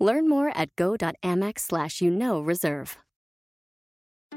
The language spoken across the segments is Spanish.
Learn more at go.amex slash you know reserve.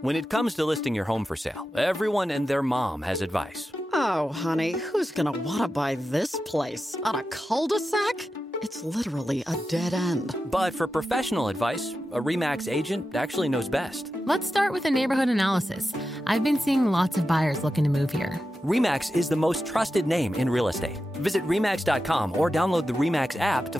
When it comes to listing your home for sale, everyone and their mom has advice. Oh, honey, who's gonna wanna buy this place? On a cul-de-sac? It's literally a dead end. But for professional advice, a REMAX agent actually knows best. Let's start with a neighborhood analysis. I've been seeing lots of buyers looking to move here. REMAX is the most trusted name in real estate. Visit REMAX.com or download the REMAX app to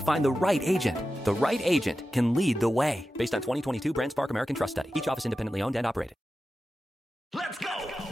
find the right agent. The right agent can lead the way. Based on 2022 Brand Spark American Trust Study. Each office independently owned and operated. Let's go!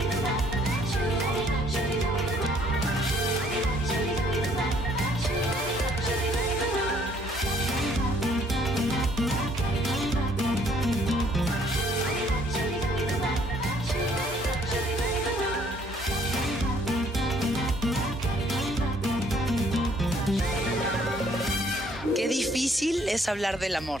Es hablar del amor.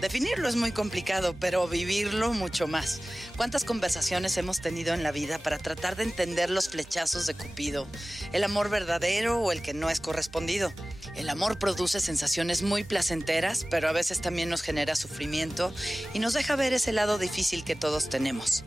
Definirlo es muy complicado, pero vivirlo mucho más. ¿Cuántas conversaciones hemos tenido en la vida para tratar de entender los flechazos de Cupido? El amor verdadero o el que no es correspondido. El amor produce sensaciones muy placenteras, pero a veces también nos genera sufrimiento y nos deja ver ese lado difícil que todos tenemos.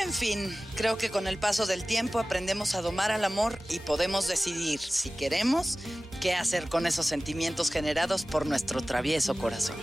En fin, creo que con el paso del tiempo aprendemos a domar al amor y podemos decidir, si queremos, qué hacer con esos sentimientos generados por nuestro travieso corazón.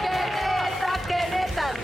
¡Queretas, queretas,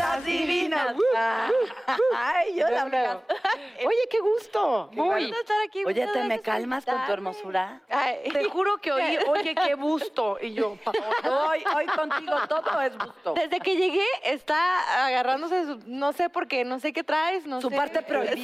queretas divinas! Ay, yo la verdad. Oye, qué gusto. Muy. estar aquí. Oye, ¿te me calmas con tu hermosura? Ay, Te juro que oí, oye, qué gusto. Y yo, Hoy, hoy contigo todo es gusto. Desde que llegué está agarrándose, su- no sé por qué, no sé qué traes, no Su sé. parte prohibida.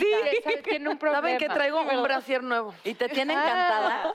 Sí, tiene un problema. Saben que traigo un brasier nuevo. ¿Y te tiene encantada?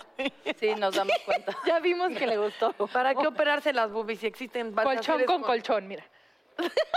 Sí, nos damos cuenta. ya vimos que le gustó. ¿Para qué operarse las boobies si existen Colchón con colchón, mira.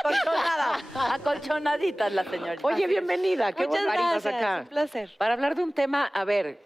Colchonada. Acolchonaditas la señorita. Oye, bienvenida. Qué Muchas gracias, acá. un placer. Para hablar de un tema, a ver,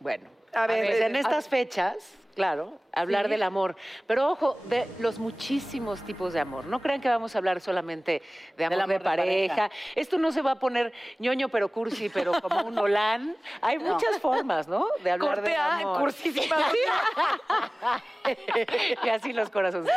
bueno, A ver, pues eh, en estas fechas, claro, hablar del amor. Pero ojo, de los muchísimos tipos de amor. No crean que vamos a hablar solamente de amor, amor de, de pareja. Esto no se va a poner ñoño pero cursi, pero como un olán. Hay muchas formas, ¿no? De hablar Corte del A, amor. cursísima. y así los corazones.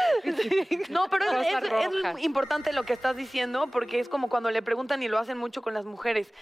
No, pero es, es- importante lo que estás diciendo porque es como cuando le preguntan y lo hacen mucho con las mujeres.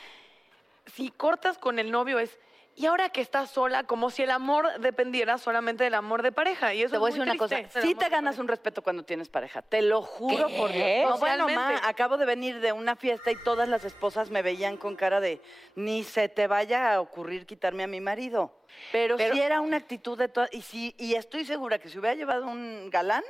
Si cortas con el novio es, ¿y ahora que estás sola? Como si el amor dependiera solamente del amor de pareja. Y eso Te voy a es decir muy una cosa, triste. sí te ganas un respeto cuando tienes pareja, te lo juro ¿Qué? por Dios. No, bueno, ma, acabo de venir de una fiesta y todas las esposas me veían con cara de ni se te vaya a ocurrir quitarme a mi marido. Pero, Pero- sí era una actitud de todas, y sí, y estoy segura que si hubiera llevado un galán,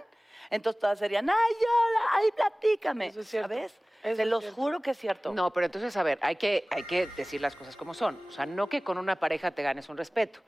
entonces todas serían, ay, hola, ay, platícame. Eso es cierto. ¿Sabes? Eso es los juro que es cierto. No, pero entonces, a ver, hay que, hay que decir las cosas como son. O sea, no que con una pareja te ganes un respeto.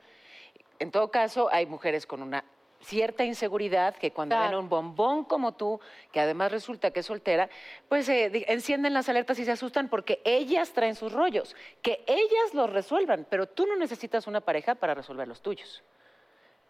En todo caso, hay mujeres con una cierta inseguridad que cuando ven a un bombón como tú, que además resulta que es soltera, pues eh, encienden las alertas y se asustan porque ellas traen sus rollos, que ellas los resuelvan, pero tú no necesitas una pareja para resolver los tuyos.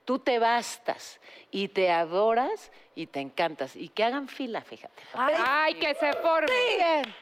Tú te bastas y te adoras y te encantas y que hagan fila, fíjate. Ay, que se formen.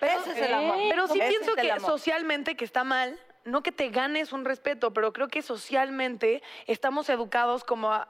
Ese es el amor. Pero sí Ese pienso que amor. socialmente que está mal, no que te ganes un respeto, pero creo que socialmente estamos educados como a-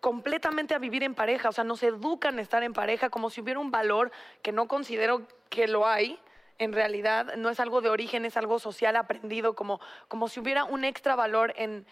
completamente a vivir en pareja, o sea, nos educan a estar en pareja como si hubiera un valor que no considero que lo hay. En realidad no es algo de origen, es algo social aprendido, como, como si hubiera un extra valor en,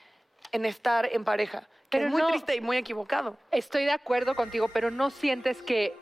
en estar en pareja. Pero es muy no- triste y muy equivocado. Estoy de acuerdo contigo, pero no sientes que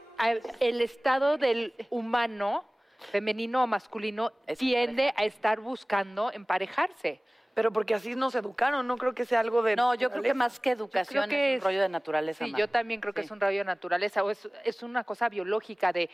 el estado del humano, femenino o masculino, Es tiende a estar buscando emparejarse. pero porque así nos educaron, no creo que sea algo de... No, yo creo que más que educación que es un rollo de naturaleza. Sí, yo también creo que Sí. es un rayo de naturaleza o es, es una cosa biológica de,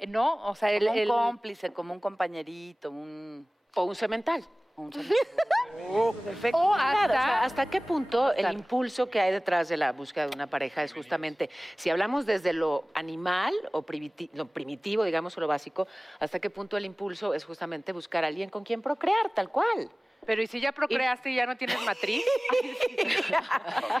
¿no? O sea, el... Como un el- cómplice, como un compañerito, un... O un cemental. Un Perfecto. o Claro, hasta... o sea, ¿hasta qué punto el Claro. impulso que hay detrás de la búsqueda de una pareja es justamente, si hablamos desde lo animal o primiti- lo primitivo, digamos, o lo básico, hasta qué punto el impulso es justamente buscar a alguien con quien procrear, tal cual? Pero ¿y si ya procreaste y ya no tienes matriz?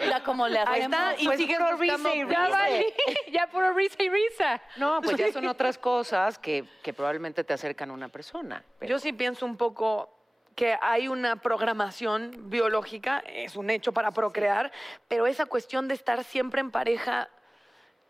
Mira cómo le Ahí hacemos. está, y Pues puro buscando... risa y ya risa. valí, ya puro risa y risa. No, pues ya son otras cosas que, que probablemente te acercan a una persona. pero- Yo sí pienso un poco que hay una programación biológica, es un hecho para procrear, pero esa cuestión de estar siempre en pareja,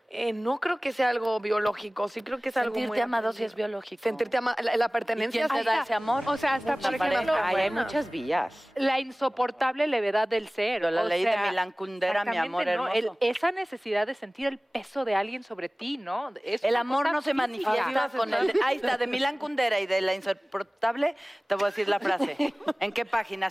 eh, no creo que sea algo biológico, sí creo que es algo muy... Sentirte amado sí es biológico. Sentirte amado, la, la ¿Y pertenencia... quién te da ese amor? O sea, hasta por Mucha ejemplo, pareja. Ay, hay muchas vías. la insoportable levedad del ser. Pero la o ley de Milán Kundera, mi amor hermoso. El- esa necesidad de sentir el peso de alguien sobre ti, ¿no? Es El amor no se física. manifiesta con el... ahí está, de Milán Kundera y de la insoportable, te voy a decir la frase. ¿En qué página?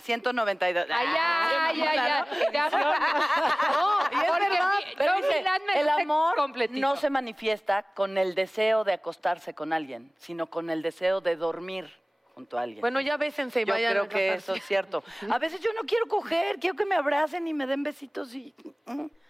192. Ay, ya, ya, ya. ya. No, Y es verdad, mi- pero dice, Milán me el amor completito. no se manifiesta con el deseo de acostarse con alguien, sino con el deseo de dormir junto a alguien. Bueno, ya bésense y yo vayan creo a que casarse. eso es cierto. A veces yo no quiero coger, quiero que me abracen y me den besitos y...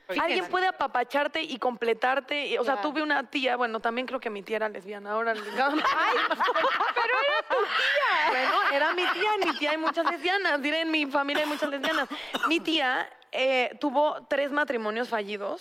Alguien puede apapacharte y completarte. y- o sea, tuve una tía, bueno, también creo que mi tía era lesbiana. Ahora, Ay, pero era tu tía. Bueno, era mi tía, en mi tía hay muchas lesbianas. Diré, en mi familia hay muchas lesbianas. Mi tía eh, tuvo tres matrimonios fallidos.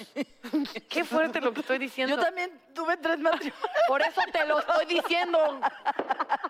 Qué fuerte lo que estoy diciendo. Yo también tuve tres matrimonios. Por eso te lo estoy diciendo.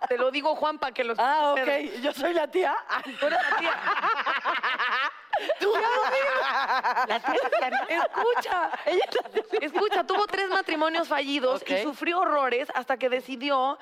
Te lo digo, Juan, para que lo Ah, ok. Yo soy la tía. Tú eres la tía. Escucha, escucha, tuvo tres matrimonios fallidos y sufrió horrores hasta que decidió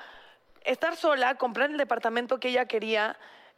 estar sola, comprar el departamento que ella quería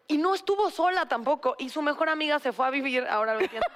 y no estuvo sola tampoco. Y su mejor amiga se fue a vivir, ahora lo entiendo,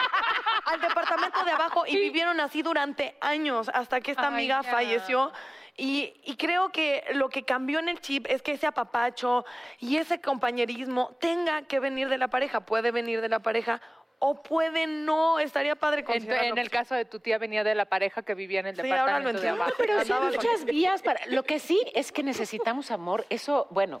al departamento de abajo y vivieron así durante años hasta que esta amiga falleció. Y, y creo que lo que cambió en el chip es que ese apapacho y ese compañerismo tenga que venir de la pareja. Puede venir de la pareja o puede no. Estaría padre En, considerarlo. en el caso de tu tía venía de la pareja que vivía en el Sí, ahora lo departamento de entiendo. abajo. Pero sí hay muchas vías para. Lo que sí es que necesitamos amor, eso, bueno,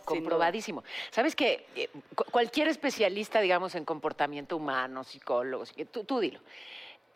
comprobadísimo. Sabes que eh, cu- cualquier especialista, digamos, en comportamiento humano, psicólogos, tú, tú dilo.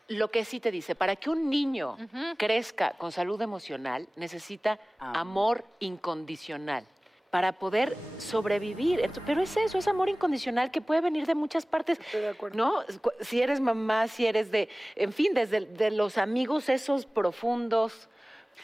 Lo que sí te dice, para que un niño crezca con salud emocional, necesita Amor. amor incondicional para poder sobrevivir. Pero es eso, es amor incondicional que puede venir de muchas partes. Estoy de acuerdo. ¿no? Si eres mamá, si eres de, en fin, desde de los amigos esos profundos.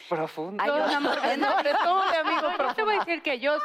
Profundos. Hay un amor no. de todo de amigo No, yo te voy a decir que yo,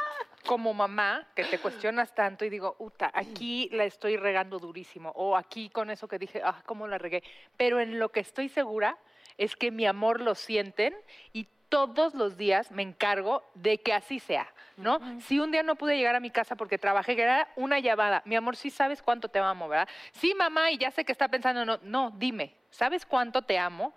como mamá, que te cuestionas tanto y digo, uta, aquí la estoy regando durísimo, o aquí con eso que dije, ah, cómo la regué. Pero en lo que estoy segura es que mi amor lo sienten y todos los días me encargo de que así sea, ¿no? Si un día no pude llegar a mi casa porque trabajé, que era una llamada, mi amor, sí sabes cuánto te amo, ¿verdad? Sí, mamá, y ya sé que está pensando, no, no, dime, ¿sabes cuánto te amo?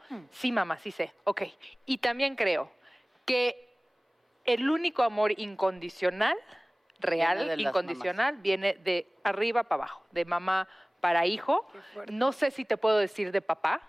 Sí, mamá, sí sé, ok. Y también creo que el único amor incondicional, real, Viene incondicional, viene de arriba para abajo, de mamá para hijo. No sé si te puedo decir de papá,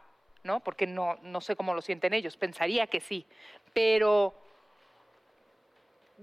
¿no? Porque no, no sé cómo lo sienten ellos. Pensaría que sí. Pero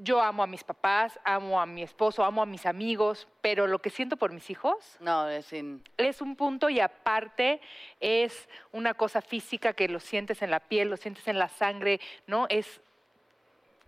yo amo a mis papás, amo a mi esposo, amo a mis amigos, pero lo que siento por mis hijos No, es es un punto y aparte es una cosa física que lo sientes en la piel, lo sientes en la sangre, ¿no? Es,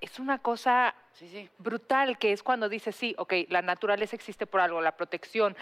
es una cosa Sí, sí. brutal que es cuando dices, sí, ok, la naturaleza existe por algo, la protección,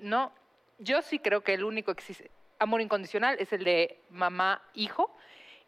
¿no? Yo sí creo que el único existe, amor incondicional es el de mamá-hijo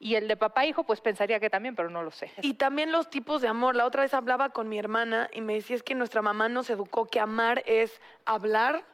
y el de papá-hijo, pues pensaría que también, pero no lo sé. Y también los tipos de amor. La otra vez hablaba con mi hermana y me decía es que nuestra mamá nos educó que amar es hablar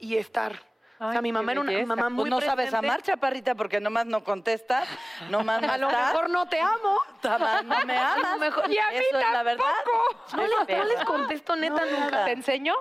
y estar. O sea, Ay, mi mamá era una mamá muy Pues no sabes presente. amar, chaparrita, porque nomás no contestas, nomás no A lo mejor no te amo. nomás no me amas. mejor- Y a mí Eso es la verdad. No, les- no les contesto neta nunca. ¿Te enseño?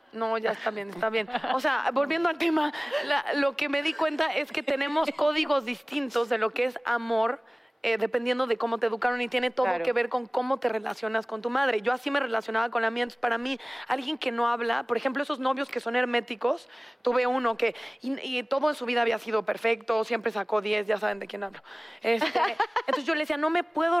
No, ya está bien, está bien. O sea, volviendo al tema, la- lo que me di cuenta es que tenemos códigos distintos de lo que es amor eh, dependiendo de cómo te educaron y tiene todo Claro. que ver con cómo te relacionas con tu madre. Yo así me relacionaba con la mía. Entonces, para mí, alguien que no habla, por ejemplo, esos novios que son herméticos, tuve uno que y, y todo en su vida había sido perfecto, siempre sacó 10, ya saben de quién hablo. Este, entonces yo le decía, no me puedo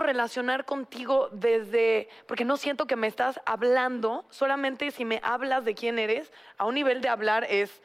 relacionar contigo desde, porque no siento que me estás hablando, solamente si me hablas de quién eres, a un nivel de hablar es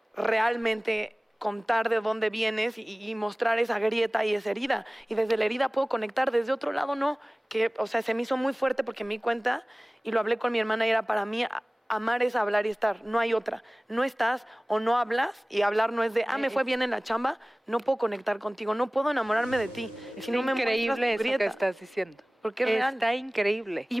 realmente contar de dónde vienes y, mostrar esa grieta y esa herida. Y desde la herida puedo conectar, desde otro lado no. Que, o sea, se me hizo muy fuerte porque me di cuenta y lo hablé con mi hermana y era para mí amar es hablar y estar, no hay otra. No estás o no hablas y hablar no es de, ah, me fue bien en la chamba, no puedo conectar contigo, no puedo enamorarme de ti. Es si no me increíble eso que estás diciendo. Porque es real. Está increíble. Y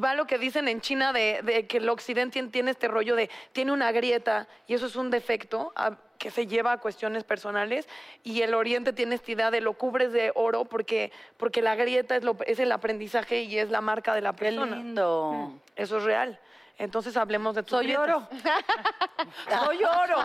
va lo que dicen en China de, de que el occidente tien- tiene este rollo de tiene una grieta y eso es un defecto a- que se lleva a cuestiones personales y el oriente tiene esta idea de lo cubres de oro porque, porque la grieta es, lo, es el aprendizaje y es la marca de la Qué persona. lindo. Eso es real. Entonces hablemos de tus Soy grietas. oro. Soy oro.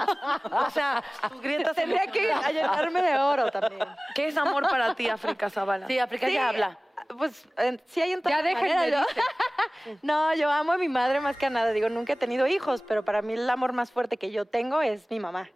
O sea, tus grietas... Tendría que llenarme de oro también. ¿Qué es amor para ti, África Zavala? Sí, África Sí, ya habla. Pues en- sí hay en todas Ya maneras, yo- No, yo amo a mi madre más que a nada. Digo, nunca he tenido hijos, pero para mí el amor más fuerte que yo tengo es mi mamá.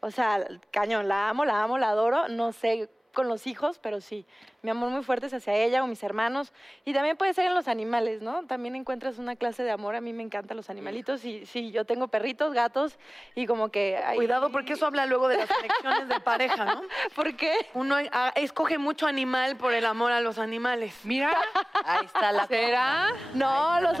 O sea, cañón, la amo, la amo, la adoro. No sé con los hijos, pero sí, mi amor muy fuerte es hacia ella o mis hermanos. Y también puede ser en los animales, ¿no? También encuentras una clase de amor. A mí me encantan los animalitos. Y sí, yo tengo perritos, gatos y como que... ay, Cuidado porque eso habla luego de las elecciones de pareja, ¿no? ¿Por qué? Uno ah, escoge mucho animal por el amor a los animales. Mira, Ahí está la ¿será? No, los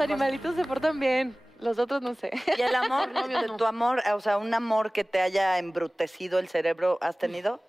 animalitos se portan bien. Los otros no sé. ¿Y el amor, de tu amor, o sea, un amor que te haya embrutecido el cerebro, has tenido?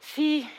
Sí.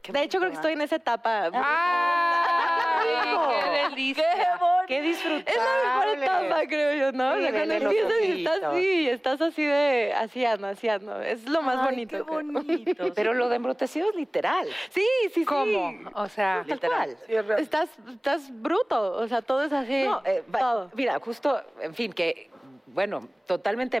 De hecho, creo que estoy en esa etapa. ¡Ay, qué delicia! ¡Qué disfrutable! Es la mejor etapa, creo yo, ¿no? Sí, O sea, cuando empiezas y estás así, estás así de, así ando. Es lo más bonito. Qué creo. bonito. Pero lo de embrutecido es literal. Sí, sí, sí. ¿Cómo? O sea, real. Estás, estás bruto, o sea, todo es así. No, eh, todo. Mira, justo, en fin, que, bueno, totalmente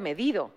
medido.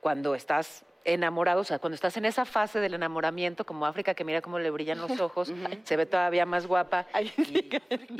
Cuando estás enamorado, o sea, cuando estás en esa fase del enamoramiento, como África, que mira cómo le brillan los ojos, se ve todavía más guapa. y,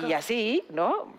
y así, ¿no?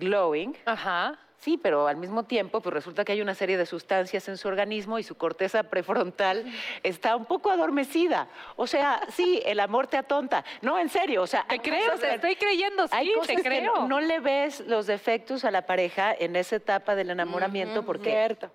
Glowing. ajá. Sí, pero al mismo tiempo, pues resulta que hay una serie de sustancias en su organismo y su corteza prefrontal está un poco adormecida. O sea, sí, el amor te atonta. No, en serio, o sea, Te creo, te estoy creyendo, sí, hay cosas te que creo. no, no le ves los defectos a la pareja en esa etapa del enamoramiento porque Cierto.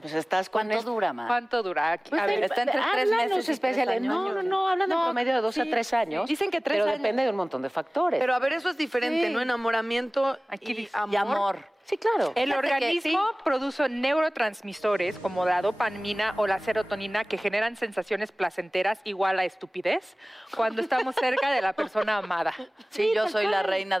Pues estás ¿Cuánto dura, ma? ¿Cuánto dura? Aquí? Pues a de- ver, está entre tres meses especiales. No, años. no, no, hablan en No, promedio de dos a tres años. Dicen que tres pero años. depende de un montón de factores. Pero a ver, eso es diferente, Sí. ¿no? Enamoramiento Aquí y dice, amor. Y amor. Sí, claro. El Fíjate que organismo produce neurotransmisores como la dopamina o la serotonina que generan sensaciones placenteras igual a estupidez cuando estamos cerca de la persona amada. Sí, yo soy la reina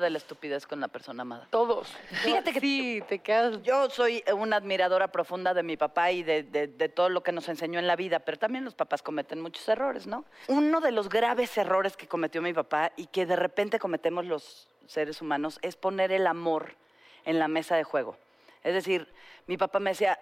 de la estupidez con la persona amada. Todos. Fíjate que sí, te quedas. Yo soy una admiradora profunda de mi papá y de, de- de todo lo que nos enseñó en la vida, pero también los papás cometen muchos errores, ¿no? Uno de los graves errores que cometió mi papá y que de repente cometemos los seres humanos es poner el amor en la mesa de juego. Es decir, mi papá me decía,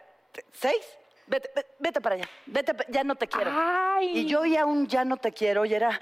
¿seis? Vete, ve- vete para allá, vete, ya no te quiero. Ay. Y yo ya un ya no te quiero y era,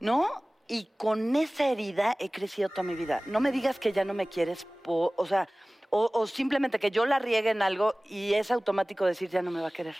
¿no? Y con esa herida he crecido toda mi vida. No me digas que ya no me quieres, po- o sea, o, o simplemente que yo la riegue en algo y es automático decir ya no me va a querer,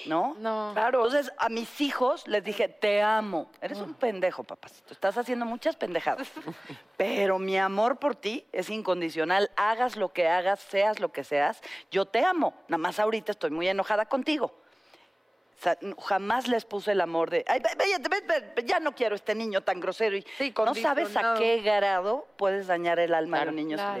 ¿no? No. Claro. Entonces a mis hijos les dije, te amo. Eres un pendejo, papacito. Estás haciendo muchas pendejadas. Pero mi amor por ti es incondicional. Hagas lo que hagas, seas lo que seas. Yo te amo. Nada más ahorita estoy muy enojada contigo. O sea, n- jamás les puse el amor de, ay, ve- ve- ve- ve- ya no quiero este niño tan grosero. Y Sí, no sabes a qué grado puedes dañar el alma Claro. de un niño si le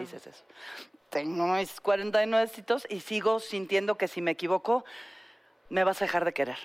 dices eso. Tengo mis 49 citos y sigo sintiendo que si me equivoco, me vas a dejar de querer.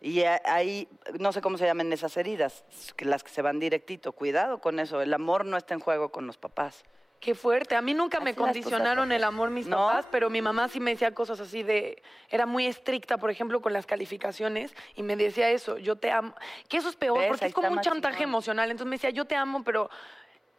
Y ahí, no sé cómo se llaman esas heridas, las que se van directito. Cuidado con eso, el amor no está en juego con los papás. Qué fuerte. A mí nunca me cosas, condicionaron el amor mis ¿No? papás, pero mi mamá sí me decía cosas así de... Era muy estricta, por ejemplo, con las calificaciones y me decía eso, yo te amo. Que eso es peor, ¿Ves? porque Ahí es como un chantaje emocional. Entonces me decía, yo te amo, pero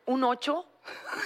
un 8,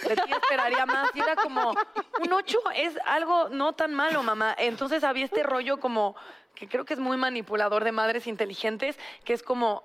de esperaría más. Era como, un 8 es algo no tan malo, mamá. Entonces había este rollo como, que creo que es muy manipulador de madres inteligentes, que es como,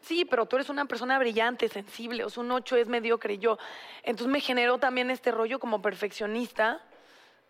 sí, pero tú eres una persona brillante, sensible, o sea, un 8 es mediocre y yo. Entonces me generó también este rollo como perfeccionista,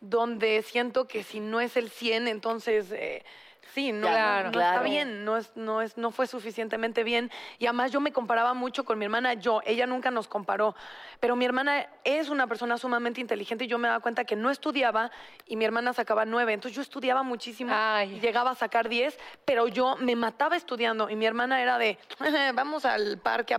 donde siento que si no es el 100, entonces... eh, Sí, no, Claro, no claro. está bien, no, es, no, es, no fue suficientemente bien. Y además yo me comparaba mucho con mi hermana, yo, ella nunca nos comparó, pero mi hermana es una persona sumamente inteligente y yo me daba cuenta que no estudiaba y mi hermana sacaba nueve. Entonces yo estudiaba muchísimo y llegaba a sacar diez, pero yo me mataba estudiando y mi hermana era de, vamos al parque a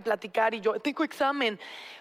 platicar y yo, tengo examen.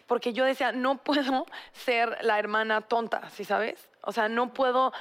Porque yo decía, no puedo ser la hermana tonta, ¿sí sabes? O sea, no puedo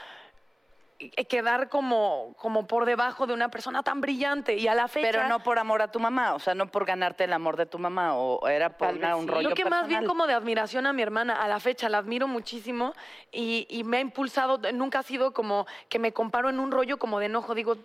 quedar como, como por debajo de una persona tan brillante y a la fecha... Pero no por amor a tu mamá, o sea, no por ganarte el amor de tu mamá, o era por una- un sí. rollo Creo que más bien personal. como de admiración a mi hermana. A la fecha la admiro muchísimo y, y me ha impulsado. Nunca ha sido como que me comparo en un rollo como de enojo. Digo,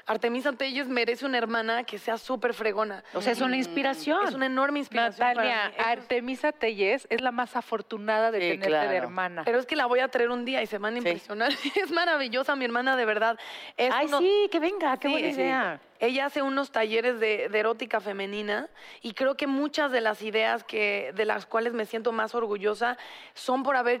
Artemisa Telles merece una hermana que sea súper fregona. O sea, es una inspiración. Es una enorme inspiración. para Natalia, mí. Artemisa Tellez es la más afortunada de Sí, tenerte claro. de hermana. Pero es que la voy a traer un día y se van a impresionar. Es maravillosa mi hermana, de verdad. Es Ay, uno- sí, que venga, qué Sí, buena sí. idea. Ella hace unos talleres de, de erótica femenina y creo que muchas de las ideas que, de las cuales me siento más orgullosa son por haber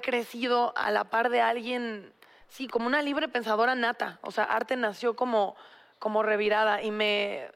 crecido a la par de alguien, sí, como una libre pensadora nata. O sea, arte nació como, como revirada y me,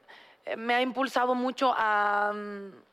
me ha impulsado mucho a... mm,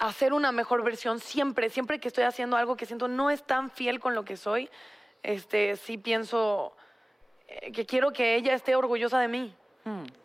a hacer una mejor versión siempre, siempre que estoy haciendo algo que siento no es tan fiel con lo que soy, este, sí pienso eh, que quiero que ella esté orgullosa de mí.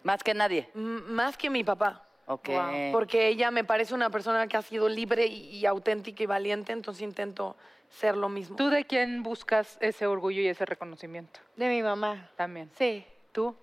Más que nadie. M- Más que mi papá. Ok. Porque ella me parece una persona que ha sido libre y, y auténtica y valiente, entonces intento ser lo mismo. ¿Tú de quién buscas ese orgullo y ese reconocimiento? De mi mamá. También. Sí. ¿Tú?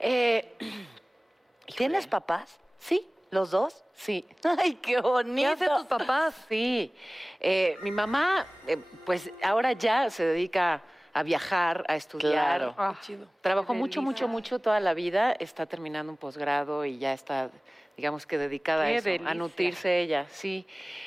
Eh, ¿Tienes papás? sí, ¿Los dos? sí. Ay, qué ¿Qué bonito. hacen tus papás? Sí, eh, mi mamá, eh, pues ahora ya se dedica a viajar, a estudiar. Claro. Ah, Chido. Trabajó Qué mucho, mucho, mucho toda la vida. Está terminando un posgrado y ya está, digamos que dedicada a Qué eso, delicia. a nutrirse ella. Sí.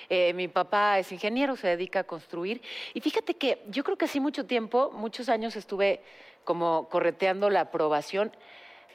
Eh, mi papá es ingeniero, se dedica a construir. Y fíjate que yo creo que sí mucho tiempo, muchos años estuve como correteando la aprobación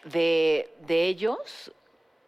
de, de ellos,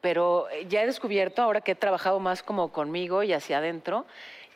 pero ya he descubierto, ahora que he trabajado más como conmigo y hacia adentro,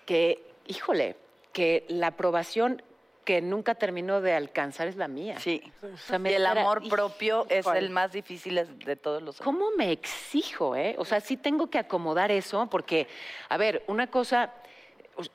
que, híjole, que la aprobación que nunca termino de alcanzar es la mía. Sí. O sea, me y el amor propio es el más difícil de todos los. ¿Cómo me exijo, eh? O sea, sí tengo que acomodar eso, porque, a ver, una cosa,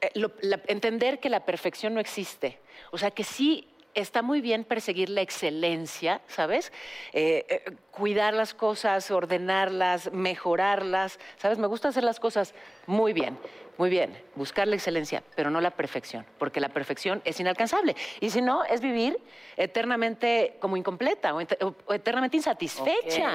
eh, lo- la- entender que la perfección no existe. O sea, que sí está muy bien perseguir la excelencia, ¿sabes? Eh, eh, cuidar las cosas, ordenarlas, mejorarlas, ¿sabes? Me gusta hacer las cosas muy bien. Muy bien, buscar la excelencia, pero no la perfección, porque la perfección es inalcanzable. Y si no, es vivir eternamente como incompleta o, ete- o eternamente insatisfecha.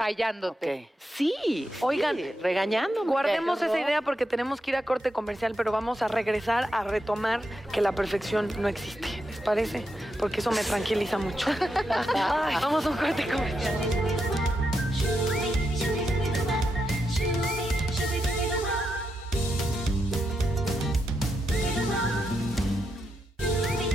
Fallándote. Ok. Sí, Oigan, sí, regañándome. Guardemos esa idea porque tenemos que ir a corte comercial, pero vamos a regresar a retomar que la perfección no existe. ¿Les parece? Porque eso me tranquiliza mucho. Ay, vamos a un corte comercial.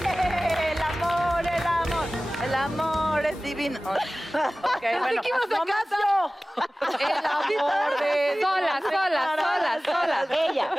El amor, el amor, el amor es divino. Ok, bueno, que ibas a yo. El amor es Sola, sola, sola, sola. Ella,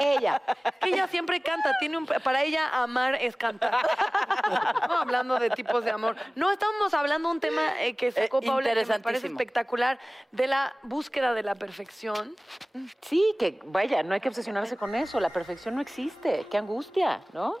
ella. Que ella siempre canta, tiene un, para ella amar es cantar. No hablando de tipos de amor. No, estamos hablando de un tema eh, que sacó Eh, Paula que me parece espectacular, de la búsqueda de la perfección. Sí, que vaya, no hay que obsesionarse con eso. La perfección no existe. Qué angustia, ¿no?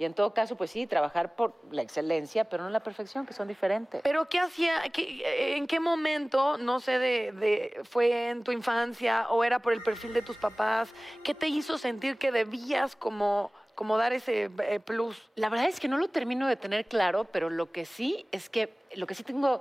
Y en todo caso, pues sí, trabajar por la excelencia, pero no la perfección, que son diferentes. Pero ¿qué hacía? qué- ¿En qué momento, no sé, de, de- fue en tu infancia o era por el perfil de tus papás? ¿Qué te hizo sentir que debías como, como dar ese eh, plus? La verdad es que no lo termino de tener claro, pero lo que sí es que, lo que sí tengo,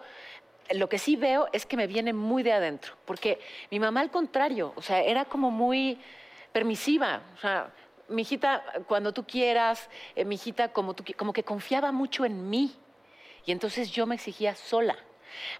lo que sí veo es que me viene muy de adentro, porque mi mamá al contrario, o sea, era como muy permisiva, o sea, mi hijita, cuando tú quieras, eh, mi hijita, como, tú, como que confiaba mucho en mí, y entonces yo me exigía sola.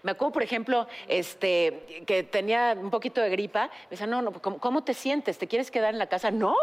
Me acuerdo, por ejemplo, este, que tenía un poquito de gripa. Me decía, no, no, ¿cómo, cómo te sientes? ¿Te quieres quedar en la casa? No.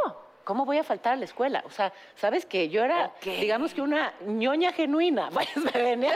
¿cómo voy a faltar a la escuela? O sea, ¿sabes que Yo era, digamos que una ñoña genuina. Venía-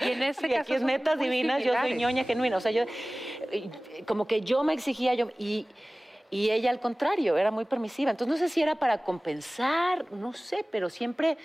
Y en ese Sí, caso aquí es netas divinas, yo soy ñoña genuina. O sea, yo, eh, como que yo me exigía, yo, y, y ella al contrario, era muy permisiva. Entonces, no sé si era para compensar, no sé, pero siempre...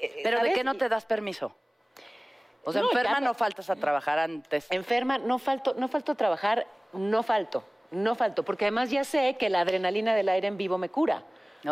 eh, ¿Pero de qué no te das permiso? O sea, No, enferma me- no faltas a trabajar antes. Enferma, no falto, no falto a trabajar, no falto, no falto, porque además ya sé que la adrenalina del aire en vivo me cura.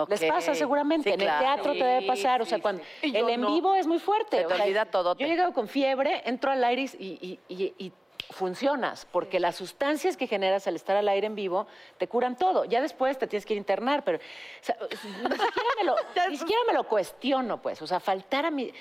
Les pasa seguramente, Sí, en el teatro te debe Sí, pasar, o sea, sí, cuando el en no. vivo es muy fuerte. Se te o sea, olvida todo. Yo he llegado con fiebre, entro al aire y, y- y- y funcionas, porque las sustancias que generas al estar al aire en vivo te curan todo. Ya después te tienes que internar, pero o sea, ni, siquiera me lo, ni siquiera me lo cuestiono, pues. O sea, faltar a mí,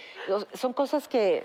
son cosas que,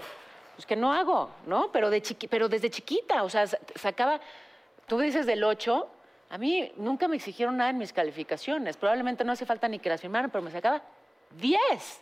pues, que no hago, ¿no? Pero, de chiqui- pero desde chiquita, o sea, sa- sacaba, tú dices del 8, a mí nunca me exigieron nada en mis calificaciones. Probablemente no hace falta ni que las firmaran, pero me sacaba 10.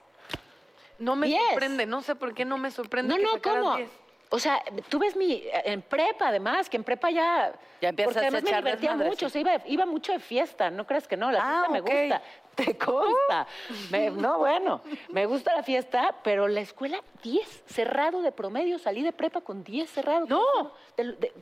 No me Diez. sorprende, no sé por qué no me sorprende. No, que no, ¿cómo? diez. O sea, tú ves mi. En prepa, además, que en prepa ya. Ya empiezas porque a además me echar divertía desmadre, mucho, sí. o sea, iba, iba mucho de fiesta, no creas que no, la Ah, fiesta me ok. gusta. Te consta. Me- no, bueno, me gusta la fiesta, pero la escuela 10, cerrado de promedio, salí de prepa con 10 cerrado. No.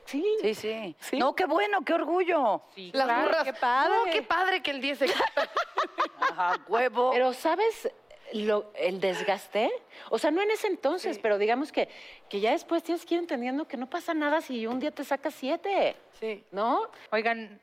sí. Sí, sí, Sí. No, qué bueno, qué orgullo. Las claro, burras. qué No, qué padre que el 10 se Ajá, huevo. Pero, ¿sabes lo, el desgaste? O sea, no en ese entonces, pero digamos que, que ya después tienes que ir entendiendo que no pasa nada si un día te sacas siete. Sí. ¿No? Oigan,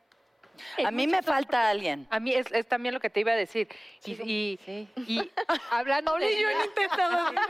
a mí me falta alguien. a mí es, es también lo que te iba a decir. Y, y, sí. y hablando Pauli de... y yo han intentado.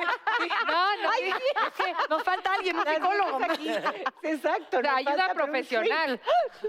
No, no, es que Nos falta alguien, un psicólogo. Exacto. de nos ayuda profesional.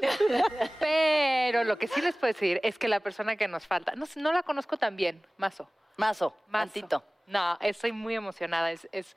Pero lo que sí les puedo decir es que la persona que nos falta, no, sé, no la conozco tan bien, Mazo. Mazo, Mazo. tantito. No, estoy muy emocionada. Es, es-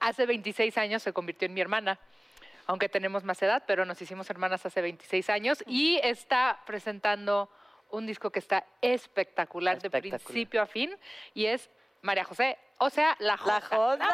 hace 26 años se convirtió en mi hermana, aunque tenemos más edad, pero nos hicimos hermanas hace 26 años y está presentando un disco que está espectacular, de Espectacular. principio a fin y es María José, o sea, la Jota. La joda.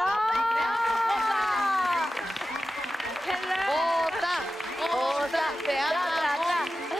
Jota, te amo.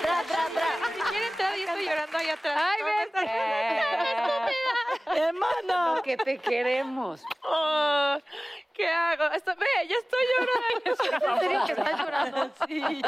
Si quiere entrar, yo estoy llorando ahí atrás. Ay, Hermana. que te queremos. Oh, ¿Qué hago? Esto, ve, ya estoy llorando. ¿En serio que estás llorando? Sí.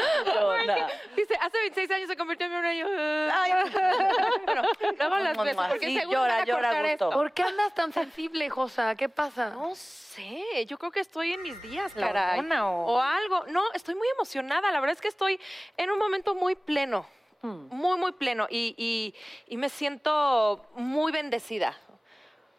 Dice, hace 26 años se convirtió en mi año. Bueno, luego las porque Sí, seguro llora, van a llora esto. ¿Por qué andas tan sensible, Josa? ¿Qué pasa? No sé, yo creo que estoy en mis días, La caray. hormona o- algo. No, estoy muy emocionada. La verdad es que estoy en un momento muy pleno. Muy, muy pleno. Y, y- y me siento muy bendecida.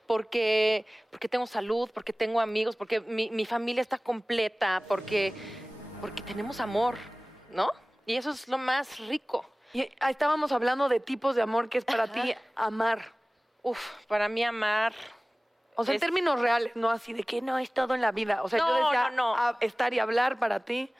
Porque, porque tengo salud, porque tengo amigos, porque mi, mi familia está completa, porque, porque tenemos amor, ¿no? Y eso es lo más rico. Y estábamos hablando de tipos de amor que es para ti amar. Uf, para mí amar. O sea, en términos reales, no así de que no es todo en la vida. O sea, yo No, decía, no, no. estar y hablar para ti.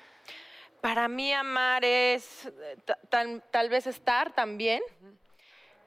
Para mí amar es eh, ta- tal, tal vez estar también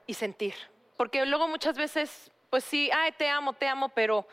y sentir. Porque luego muchas veces, pues sí, ay, te amo, te amo, pero,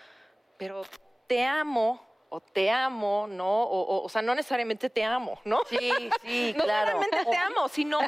pero te amo o te amo, ¿no? O, o- o sea, no necesariamente te amo, ¿no? Sí, sí, no claro. necesariamente te amo, sino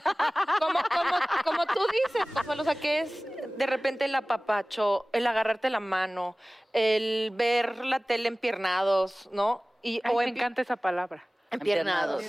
como, como, como tú dices, Consuelo, o sea, que es de repente el apapacho, el agarrarte la mano, el ver la tele empiernados, ¿no? Y, Ay, o me empi- encanta esa palabra. Empiernados.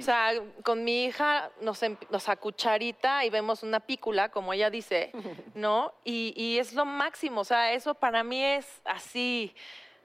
O sea, con mi hija nos, em- nos a cucharita y vemos una pícula, como ella dice, ¿no? Y, y es lo máximo, o sea, eso para mí es así,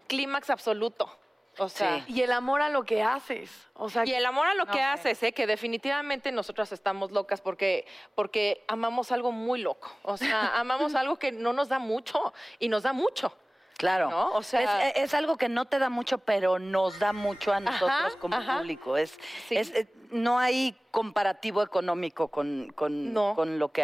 clímax absoluto. O sea, Y el amor a lo que haces. O sea, y el amor a lo que haces, ¿eh? que definitivamente nosotras estamos locas porque, porque amamos algo muy loco. O sea, amamos algo que no nos da mucho y nos da mucho. Claro. ¿No? O sea- es, es algo que no te da mucho, pero nos da mucho a nosotros Ajá, como ajá. público. Es, Sí. es- eh, no hay comparativo económico con, con, No. con lo que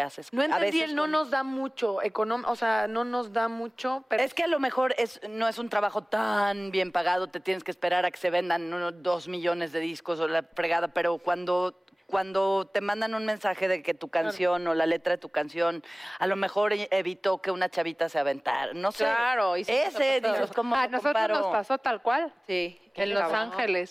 haces. no A entendí veces el no con- nos da mucho económico. O sea, no nos da mucho, pero Es que a lo mejor es, no es un trabajo tan bien pagado, te tienes que esperar a que se vendan unos dos millones de discos o la fregada, pero cuando, cuando te mandan un mensaje de que tu canción o la letra de tu canción a lo mejor e- evitó que una chavita se aventara, no sé. Claro, y sí Ese, dices, ¿cómo A nosotros comparo? nos pasó tal cual. Sí. En Los Ángeles,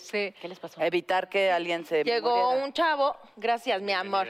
sí. ¿Qué les pasó? Evitar que alguien se Llegó muriera. un chavo, gracias, mi amor.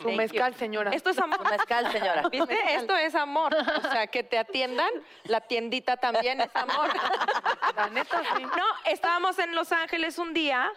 Su mezcal, señora. Esto es amor. Mezcal, señora. ¿Viste? Esto es amor. O sea, que te atiendan, la tiendita también es amor. La neta, sí. No, estábamos en Los Ángeles un día,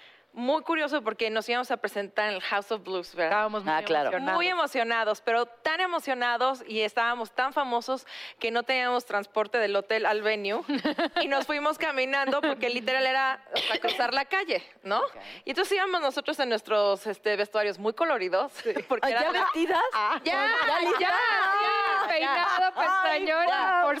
muy curioso porque nos íbamos a presentar en el House of Blues, ¿verdad? Estábamos muy Ah, claro. emocionados. Muy emocionados, pero tan emocionados y estábamos tan famosos que no teníamos transporte del hotel al venue y nos fuimos caminando porque literal era hasta cruzar la calle, ¿no? Y entonces íbamos nosotros en nuestros este, vestuarios muy coloridos. Porque ¿Ya vestidas? Ah, ya, Ya, ya, ya, peinado, pestañona por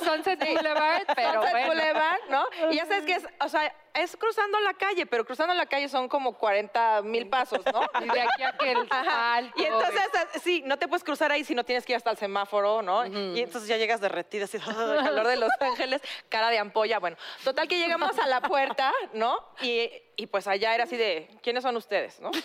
Sunset Boulevard, pero Sunset bueno. Boulevard, ¿no? Y ya sabes que es, o sea, es cruzando la calle, pero cruzando la calle son como 40 mil pasos, ¿no? Y de aquí a que el Ajá. alto, Y entonces, ah, sí, no te puedes cruzar ahí si no tienes que ir hasta el semáforo, ¿no? Y entonces ya llegas derretida, así, el calor de Los Ángeles, cara de ampolla. Bueno, total que llegamos a la puerta, ¿no? Y, y pues allá era así de, ¿quiénes son ustedes, no?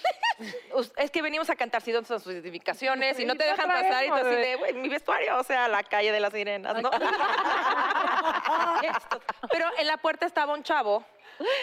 Es que venimos a cantar si dónde son sus identificaciones y no te ¿Y qué dejan pasar y tú así de, güey, mi vestuario, o sea, la calle de las sirenas, ¿no? Pero en la puerta estaba un chavo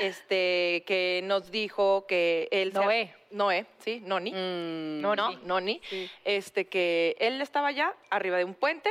este, que nos dijo que él... se- Noé. Noé, sí, Noni. Mm, Noni. No, Noni. Este, que él estaba allá, arriba de un puente,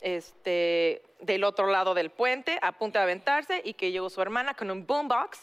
este, del otro lado del puente, a punto de aventarse, y que llegó su hermana con un boombox.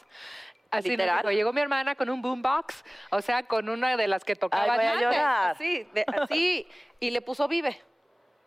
Así dijo, llegó mi hermana con un boombox, o sea, con una de las que tocaba Ay, voy a antes. llorar. Así, de- así, y le puso Vive,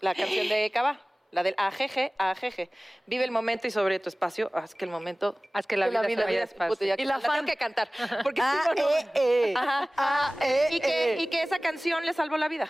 la canción de Cabá. La del AGG, AGG. Vive el momento y sobre tu espacio, haz que el momento... Haz que la que vida se vaya ya Y la tengo que cantar. Porque Ah, si no, no- eh, eh. Ajá. Ah, y, que, eh. y que esa canción le salvó la vida.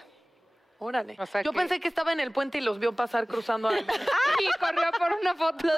Órale. O sea Yo que- pensé que estaba en el puente y los vio pasar cruzando. a- Y corrió por una foto.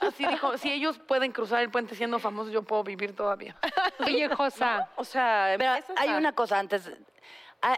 Así dijo, si ellos pueden cruzar el puente siendo famosos, yo puedo vivir todavía. Oye, Josa, O sea, Pero hay a- una cosa antes. Ah,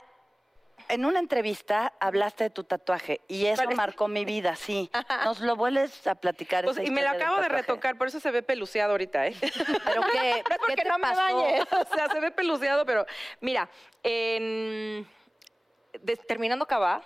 En una entrevista hablaste de tu tatuaje y eso Parece- marcó mi vida, sí. ¿Nos lo vuelves a platicar? Pues, esa y me lo acabo de retocar, por eso se ve peluceado ahorita, ¿eh? ¿Pero qué, No es qué te no me pasó? o sea, se ve peluceado, pero mira, en... de- terminando Cabá,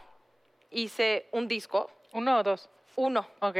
hice un disco, ¿uno o dos? uno. Ok.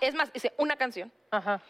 Es más, hice una canción. Ajá.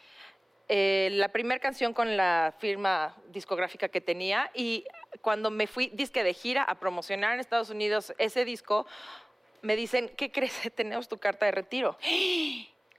eh, la primera canción con la firma discográfica que tenía y cuando me fui disque de gira a promocionar en Estados Unidos ese disco, me dicen, ¿qué crees? Tenemos tu carta de retiro.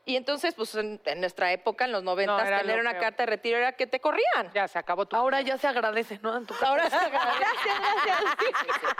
Y entonces, pues en, en nuestra época, en los noventas, era tener lo una peor. carta de retiro era que te corrían. Ya se acabó tu. Ahora ya se agradece, ¿no? En tu casa. Ahora se Gracias, gracias.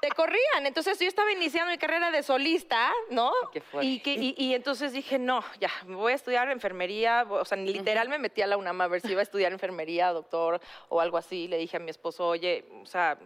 Te corrían. Entonces yo estaba iniciando mi carrera de solista, ¿no? Qué. Y, que- y- y entonces dije, no, ya, me voy a estudiar enfermería. O sea, literal me metí a la UNAM a ver si iba a estudiar enfermería, doctor o algo así. Le dije a mi esposo, oye, o sea,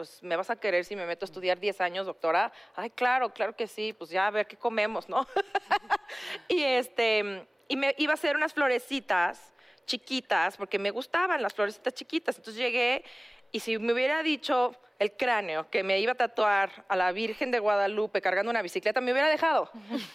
pues me vas a querer si me meto a estudiar 10 años, doctora. Ay, claro, claro que sí, pues ya a ver qué comemos, ¿no? y este, y me iba a hacer unas florecitas chiquitas, porque me gustaban las florecitas chiquitas. Entonces llegué y si me hubiera dicho el cráneo que me iba a tatuar a la Virgen de Guadalupe cargando una bicicleta, me hubiera dejado.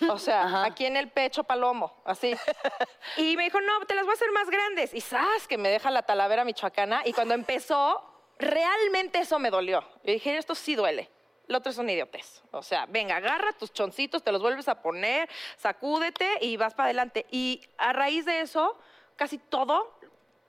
O sea, aquí en el pecho palomo, así. Y me dijo, no, te las voy a hacer más grandes. Y ¡zas! que me deja la talavera michoacana. Y cuando empezó, realmente eso me dolió. Yo dije, esto sí duele. Lo otro es un idiotez. O sea, venga, agarra tus choncitos, te los vuelves a poner, sacúdete y vas para adelante. Y a raíz de eso, casi todo,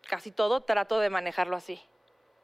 casi todo trato de manejarlo así.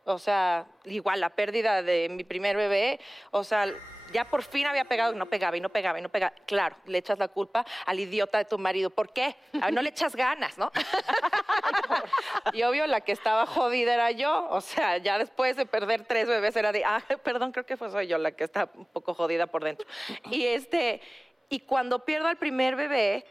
O sea, igual la pérdida de mi primer bebé, o sea, ya por fin había pegado, y no pegaba y no pegaba y no pegaba. Claro, le echas la culpa al idiota de tu marido. ¿Por qué? A ver, no le echas ganas, ¿no? y obvio, la que estaba jodida era yo. O sea, ya después de perder tres bebés era de, ah, perdón, creo que fue soy yo la que está un poco jodida por dentro. Y este, y cuando pierdo al primer bebé,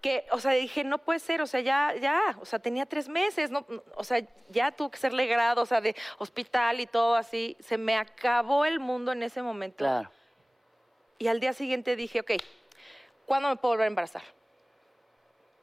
que, o sea, dije, no puede ser, o sea, ya, ya, o sea, tenía tres meses, no, o sea, ya tuvo que ser legrado, o sea, de hospital y todo así. Se me acabó el mundo en ese momento. Claro. Y al día siguiente dije, ok, ¿cuándo me puedo volver a embarazar?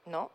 ¿No?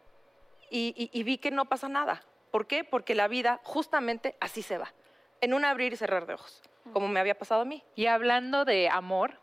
Y, y- y vi que no pasa nada. ¿Por qué? Porque la vida justamente así se va, en un abrir y cerrar de ojos, como me había pasado a mí. Y hablando de amor,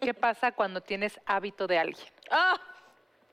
¿qué pasa cuando tienes hábito de alguien? Ah,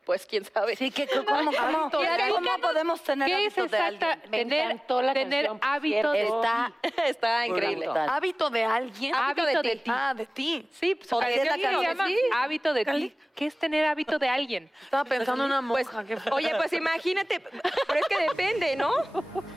pues quién sabe. Sí, que, ¿cómo, cómo? ¿Cómo? alguien. ¿Cómo podemos tener ¿Qué es hábitos de alguien? Me tener, encantó la tener canción, por hábito de. Está, Está increíble. Brutal. Hábito de alguien. Hábito de ti. Ah, de ti. Sí, pues, O canción de la se canción, llama sí. hábito de ti. ¿Qué es tener hábito de alguien? Estaba pensando en una Pues, monja. oye, pues imagínate, pero es que depende, ¿no?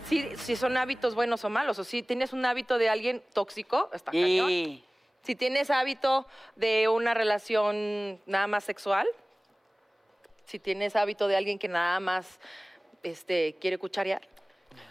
Si, si son hábitos buenos o malos, o si tienes un hábito de alguien tóxico, está cañón. Y Si tienes hábito de una relación nada más sexual, si tienes hábito de alguien que nada más este, quiere cucharear,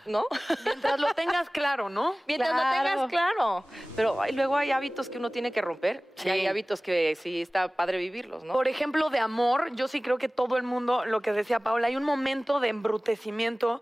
¿no? Mientras lo tengas claro, ¿no? Mientras lo tengas claro. Pero ay, luego hay hábitos que uno tiene que romper y hay hábitos que sí está padre vivirlos, ¿no? Por ejemplo, de amor, yo sí creo que todo el mundo, lo que decía Paula, hay un momento de embrutecimiento,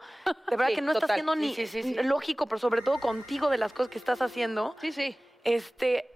de verdad Sí, que no total. haciendo Sí, ni sí. lógico, pero sobre todo contigo de las cosas que estás haciendo. Sí, sí. Este,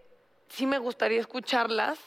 sí me gustaría escucharlas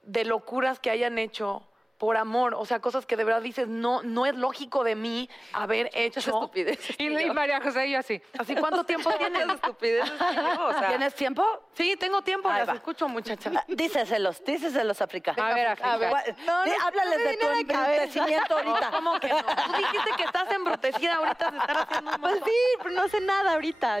de locuras que hayan hecho por amor, o sea, cosas que de verdad dices, no, no es lógico de mí haber hecho. estupideces. Y, y María José y yo así. Así, ¿cuánto tiempo tienes? Estupideces que yo, o sea. ¿Tienes tiempo? Sí, tengo tiempo, Ahí las va. escucho, muchachas. Ah, Díceselos, díceselos, África. A ver, África. Gua- Di- háblales de tu embrutecimiento ahorita. ¿Cómo que no? Tú dijiste que estás embrutecida ahorita de estar haciendo un Pues sí, pero no sé nada ahorita.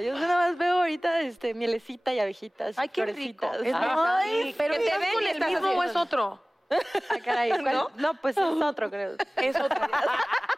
Yo nada más veo ahorita este, mielecita y abejitas. Ay, qué rico. florecitas. Es Ay, pero que te ¿estás ven con el mismo o es otro? Ah, caray, ¿cuál? ¿No? pues es otro, creo. Es otro.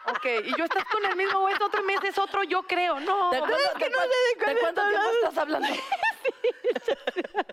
ok, y yo estás con el mismo es otro mes, es otro, yo creo. No, ¿De cuánto, es que de no sé de ¿De cuál cuánto tiempo estás hablando?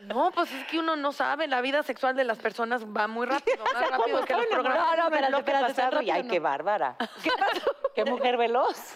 No, pues es que uno no sabe, la vida sexual de las personas va muy rápido, más rápido que los programas. No, no, espérate, espérate, espérate, ay, qué bárbara. ¿Qué pasó? Qué mujer veloz.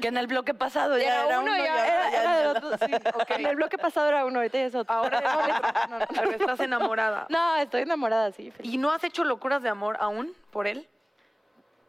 Que en el bloque pasado ya Era era, uno Era, ya- era ya- de otro, sí. En el bloque pasado era uno, ahorita ya es otro. Ahora no, no, pero estás enamorada. No, estoy enamorada, sí. feliz. ¿Y no has hecho locuras de amor aún por él?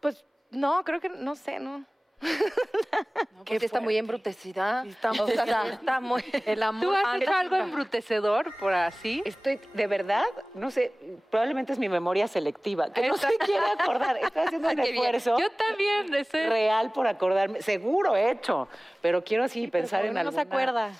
Pues no, creo que, no sé, no. Que está muy embrutecida. Está- O sea, está muy... El amor. ¿Tú has Ah, hecho algo embrutecedor por así? Estoy, de verdad, no sé, probablemente es mi memoria selectiva, que no se quiere acordar. Estoy haciendo un esfuerzo Yo también. Estoy... real por acordarme. Seguro he hecho, pero quiero así pensar en no algo. se acuerda.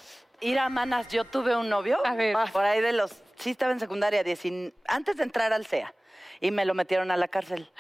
Ira Manas, yo tuve un novio. A ver. Por ahí de los. Sí, estaba en secundaria, 19 antes de entrar al CEA. Y me lo metieron a la cárcel.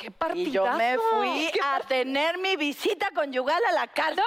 ¡Qué Y yo partidazo! me fui a tener mi visita conyugal a la cárcel.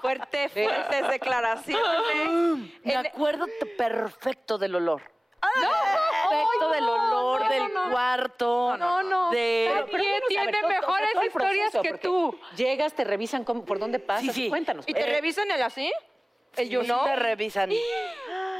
Fuerte, fuertes declaraciones. Me acuerdo perfecto del olor. Perfecto del olor, del cuarto. No, no. De... Nadie Pero tiene todo- mejores todo historias que tú. Llegas, te revisan cómo- por dónde pasas. sí. Cuéntanos. ¿Y te Eh, revisan el así? ¿El you know? te revisan.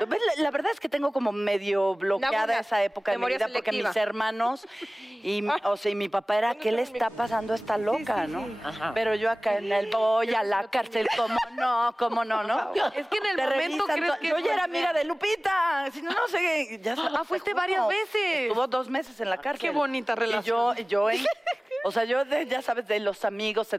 ¿Ves? La, la verdad es que tengo como medio bloqueada esa época de mi memoria vida porque selectiva. mis hermanos y, mi- o sea, y mi papá era, ¿qué le está pasando a esta loca, no? Ajá. Pero yo acá en el voy a la cárcel, ¿cómo no? ¿Cómo no, no? Es que en el Te momento revisan crees que Yo es ya era buena amiga de Lupita, si no, no sé. Ya se- Ah, te fuiste varias veces. Estuvo dos meses en la cárcel. Qué bonita Y yo, relación. y yo en- o sea, yo, de- ya sabes, de los amigos se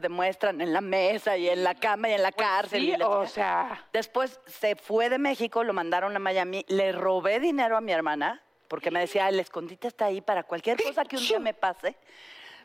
demuestran en la mesa y en la cama y en la cárcel. Sí, y la o sea... Después se fue de México, lo mandaron a Miami, le robé dinero a mi hermana, porque me decía, el escondite está ahí para cualquier cosa que un día me pase.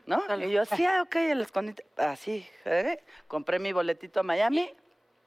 ¿No? Y yo, sí, ah, ok, el escondite. Así, ¿eh? compré mi boletito a Miami.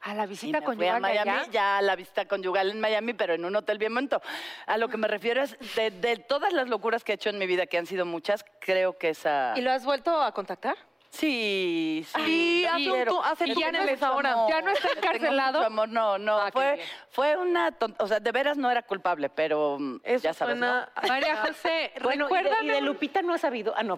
A la Y visita me fui a conyugal Miami, allá. ya a la visita conyugal en Miami, pero en un hotel bien bonito. A lo que me refiero es, de, de todas las locuras que he hecho en mi vida, que han sido muchas, creo que esa... ¿Y lo has vuelto a contactar? Sí, sí. Sí, hace un hace y ya no mes es ahora. amor, ¿Ya no está encarcelado? amor, no, no, Ah, fue, fue una, o sea, de veras no era culpable, pero mm, Eso ya sabes, suena... María José, Bueno, y de, y recuérdame... de Lupita no has sabido. Ah, no,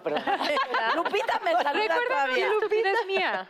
perdón. Lupita me saluda Recuérdame todavía. que Lupita es mía.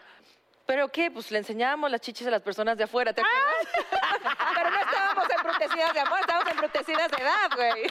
¿Pero qué? Pues le enseñábamos las chichis a las personas de afuera, ¿te acuerdas? Pero no estábamos embrutecidas de amor, estábamos embrutecidas de edad, güey.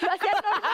Lo hacía normal,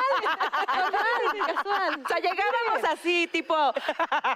normal, casual. O sea, llegábamos así, tipo,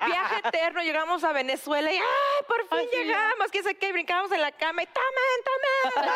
viaje eterno, llegamos a Venezuela y ¡ay, por fin llegamos! ¿Qué sé qué? Y brincábamos en la cama y ¡tomen, tomen!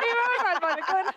y vamos al balcón.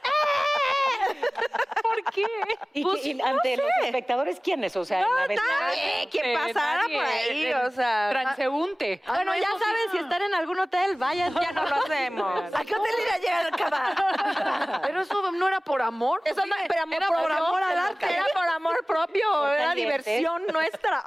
¿Por qué? ¿Y, Pues, y no ante los espectadores quiénes? O sea, en la. Nadie, ¿quién Eh, pasara por ahí? eh, O sea, Transeúnte. Bueno, ya saben, si están en algún hotel, vayan. ya no lo hacemos. ¿A qué hotel ir a llegar al cama? Pero eso no era por amor. Eso no era amor Era propio. por amor al arte. Era por amor propio, Por era caliente. diversión nuestra.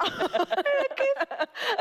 ¿Qué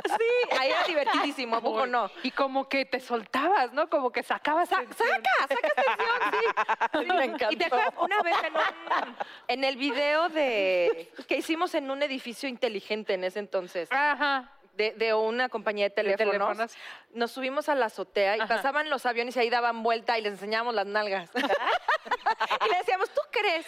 es Sí, ahí era divertidísimo, ¿a poco no? Y como que te soltabas, ¿no? Como que sacabas tensión. Saca, sacas tensión, sí. me encantó. Y te acuerdas una vez en, un- en el video de que hicimos en un edificio inteligente en ese entonces. Ajá. De, de una compañía de teléfonos, teléfonos. nos subimos a la azotea y Ajá. pasaban los aviones y ahí daban vuelta y les enseñábamos las nalgas. y le decíamos, ¿tú crees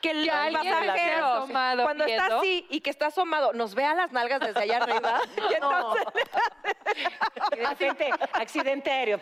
que el pasajero, cuando está así y que está asomado, nos vea las nalgas desde allá arriba? Y entonces repente, accidente aéreo.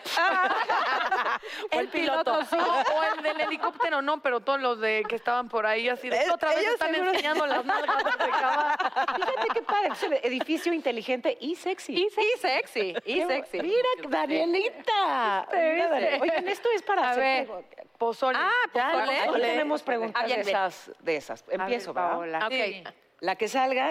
el piloto, sí, o, el del helicóptero, no, pero todos los de que estaban por ahí así de otra vez están seguro- enseñando las nalgas desde acá. Fíjate qué padre, es un edificio inteligente y sexy. y sexy, y sexy. Mira, Danielita. Mira, Daniel. Oigan, esto es para A hacer ver. Pozole. Ah, pozole. aquí tenemos preguntas Ah, bien, de, esas, de esas. Empiezo, ver, ¿verdad? La que salga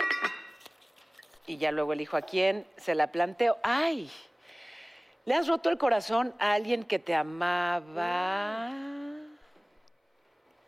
y ya luego elijo a quién, se la planteo. ¡Ay! ¿Le has roto el corazón a alguien que te amaba?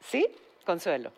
¿Sí? Consuelo.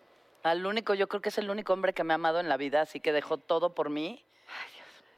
Al único, yo creo que es el único hombre que me ha amado en la vida, así que dejó todo por mí.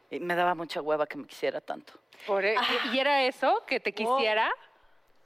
Y me daba mucha hueva que me quisiera tanto. Por e- ¿Y era eso que te quisiera?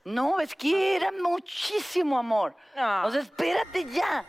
No, es que era muchísimo amor. No. O sea, espérate ya.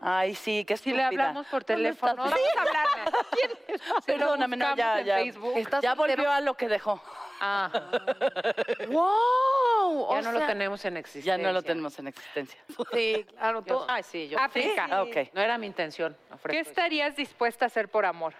Ay, sí, qué Si le hablamos por ¿Dónde estás? teléfono. Sí, Vamos a. Perdóname, no, ya, ya. Facebook. ¿Estás Ya volvió a lo que dejó. Ah. ¡Wow! Ya o no lo tenemos en existencia. Ya no lo tenemos en existencia. Sí, claro, todo. Ay, sí, yo. África. Ah, ok. No era mi intención. ¿Qué estarías dispuesta a hacer por amor?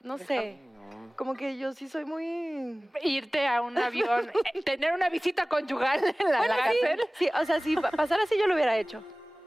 No sé. Como que yo sí soy muy... Irte a un avión, eh, tener una visita conyugal en la Bueno, sí, cárcel. sí, o sea, si pa- pasara así, yo lo hubiera hecho.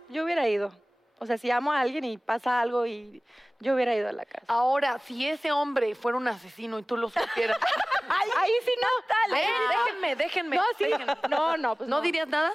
Yo hubiera ido. O sea, si amo a alguien y pasa algo y yo hubiera ido a la casa. Ahora, si ese hombre fuera un asesino y tú lo supieras. Ahí sí no. Ah. déjenme, déjenme. No, sí. déjenme. No, no, pues ¿No no. dirías nada?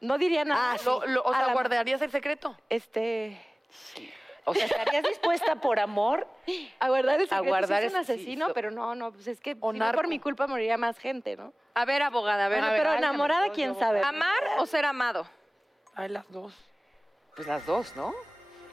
No diría nada. Ah, lo- lo- o sea, la- ¿guardarías el secreto? Este... O sea, ¿estarías dispuesta por amor? A guardar el secreto. sí guardar es un ese- sí, asesino, so- pero no, no, pues es que O si no por mi culpa moriría más gente, ¿no? A ver, abogada, a ver. Bueno, a ver. pero enamorada, quién yo- sabe. ¿Amar o ser amado? Ay, las dos. Pues las dos, ¿no?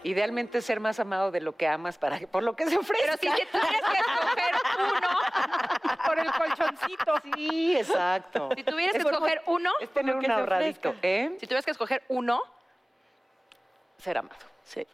Idealmente ser más amado de lo que amas para que, por lo que se ofrece. Pero si te tuvieras que escoger uno, Por el colchoncito. Sí, exacto. si tuvieras que por- escoger uno, Es tener un ahorradito. ¿eh? si tuvieras que escoger uno, Ser amado. Sí.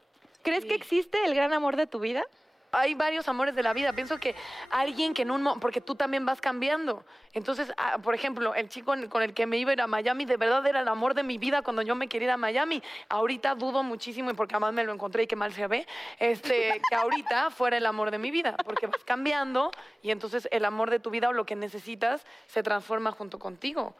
¿Crees que existe el gran amor de tu vida? Hay varios amores de la vida. Pienso que alguien que en un... mo- Porque tú también vas cambiando. Entonces, ah, por ejemplo, el chico con el que me iba a ir a Miami, de verdad era el amor de mi vida cuando yo me quería ir a Miami. Ahorita dudo muchísimo, y porque además me lo encontré y qué mal se ve, este, que ahorita fuera el amor de mi vida. Porque vas cambiando y entonces el amor de tu vida o lo que necesitas se transforma junto contigo.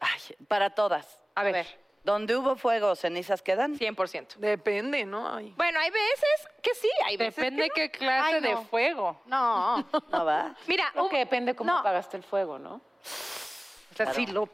Ay, para todas. a ver, Donde hubo fuego, cenizas quedan. 100%. Depende, ¿no? Ay. Bueno, hay veces que sí, hay veces Depende que qué clase Ay, de fuego. No. No va. Mira, Creo un- que depende cómo no. apagaste el fuego, ¿no? O sea, si lo...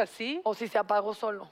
Así. O si se apagó solo.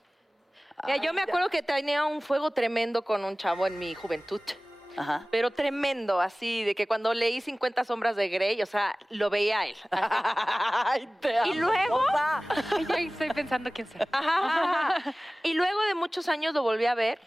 mira, yo me acuerdo que tenía un fuego tremendo con un chavo en mi juventud. Ajá. Pero tremendo, así, de que cuando leí 50 sombras de Grey, o sea, lo veía a él. Ay, te Y luego, Ay, ya estoy pensando quién sea. Ajá, ajá, ajá. Y luego de muchos años lo volví a ver.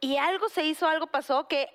Y algo se hizo, algo pasó que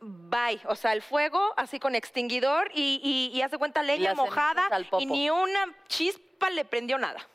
bye. O sea, el fuego así con extinguidor y, y, y hace cuenta leña mojada y ni una chispa le prendió nada.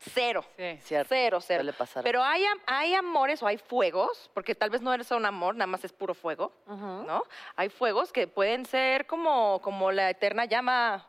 Cero. Sí. Cierto. Cero, cero. Suele pasar. Pero hay, hay amores o hay fuegos, porque tal vez no eres un amor, nada más es puro fuego, ¿no? Hay fuegos que pueden ser como, como la eterna llama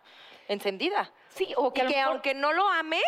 encendida. Sí, o que Y que mejor- aunque no lo ames,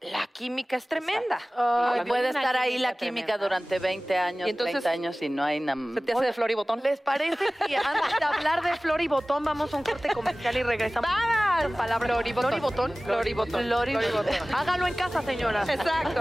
la química es tremenda. Había puede estar ahí la química tremenda. durante 20 años, entonces- 30 años y no hay nada. Se te hace de flor y botón. ¿Les parece si antes de hablar de flor y botón vamos a un corte comercial y regresamos? ¡Vamos! Palabra flor y botón. Flor y botón. Flor y botón. Flor y botón. Hágalo en casa, señora. Exacto.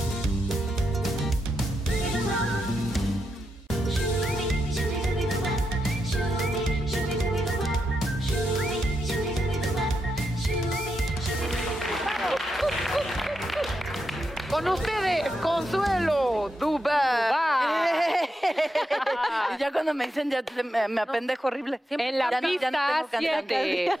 Con ustedes, Consuelo Dubai. y ya cuando me dicen, ya te- me, me apendejo horrible. En la Ya no- ya no pista tengo canción. siete.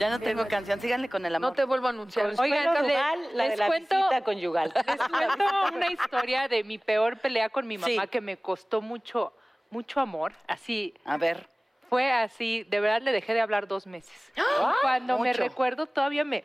Ya no tengo canción. Síganle con el amor. No te vuelvo a anunciar. Oigan, Consuelo le- Duval, la de les la cuento- visita conyugal. Les cuento una historia de mi peor pelea con mi mamá Sí. que me costó mucho, mucho amor. Así, A ver. fue así, de verdad le dejé de hablar dos meses. Y Cuando me Mucho. recuerdo, todavía me...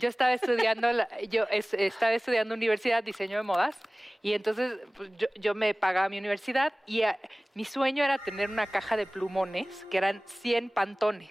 Yo estaba estudiando, la- yo es- estaba estudiando universidad, diseño de modas, y entonces pues, yo, yo me pagaba mi universidad y ah, mi sueño era tener una caja de plumones, que eran 100 pantones.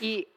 Y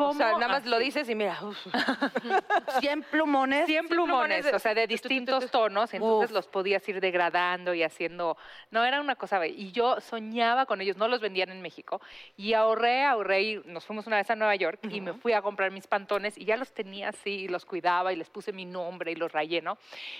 ¿cómo O sea, nada más lo así? dices y mira, uf. 100 plumones. 100 plumones, o sea, de distintos tonos, entonces Uf. los podías ir degradando y haciendo, no, era una cosa, y yo soñaba con ellos, no los vendían en México, y ahorré, ahorré, y nos fuimos una vez a Nueva York y me fui a comprar mis pantones y ya los tenía así, y los cuidaba y les puse mi nombre y los rayé, ¿no?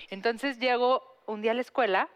Entonces llego un día a la escuela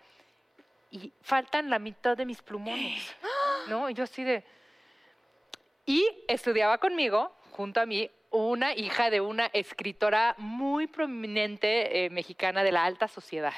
y faltan la mitad de mis plumones, ¿no? Y yo así de... Y estudiaba conmigo, junto a mí, una hija de una escritora muy prominente eh, mexicana de la alta sociedad,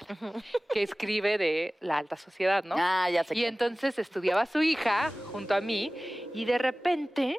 que escribe de la alta sociedad, ¿no? Ah, ya sé Y quién. entonces estudiaba su hija junto a mí y de repente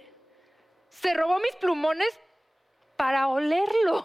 se robó mis plumones para olerlos.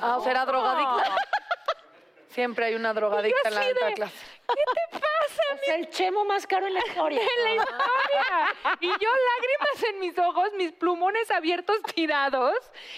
Ah, o sea, era drogadicta. Siempre hay una drogadicta en la alta de- clase. ¿Qué te pasa, O sea, el chemo más caro en la historia. en la historia. Y yo lágrimas en mis ojos, mis plumones abiertos tirados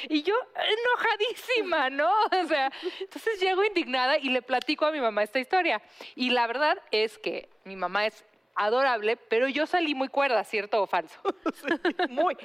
y yo enojadísima, ¿no? O sea, entonces llego indignada y le platico a mi mamá esta historia. Y la verdad es que mi mamá es adorable, pero yo salí muy cuerda, ¿cierto o falso? muy.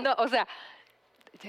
No, o sea,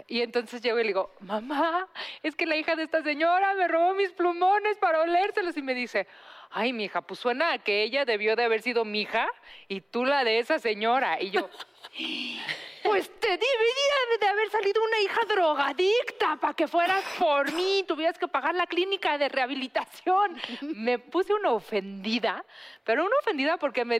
y entonces llego y le digo, mamá, es que la hija de esta señora me robó mis plumones para olérselos. Y me dice, ay, mi hija, pues suena a que ella debió de haber sido mi hija y tú la de esa señora. Y yo, pues te debería de haber salido una hija drogadicta para que fueras por mí, tuvieras que pagar la clínica de rehabilitación. Me puse una ofendida, pero una ofendida porque me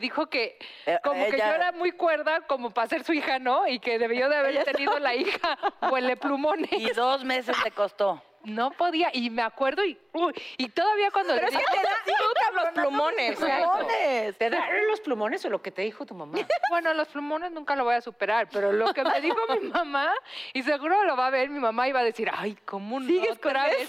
dijo que Eh, como que yo era muy cuerda como para ser su hija, ¿no? Y que debió de haber tenido la hija huele plumones. Y dos meses le costó. No podía, y me acuerdo, y, uy, y todavía cuando le Pero es que te disfrutan los plumones. Plumones. ¿Te dan los plumones o lo que te dijo tu mamá? Bueno, los plumones nunca lo voy a superar, pero lo que me dijo mi mamá, y seguro lo va a ver mi mamá, iba a decir, ay, ¿cómo no otra vez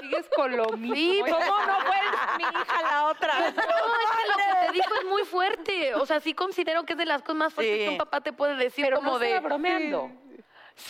sigues con lo mismo? Sí, ¿cómo no fue mi hija la otra? No, es que lo que te dijo es muy fuerte. O sea, sí considero que es de las cosas más fuertes Sí. que un papá te puede decir. Pero como no de. bromeando. Sí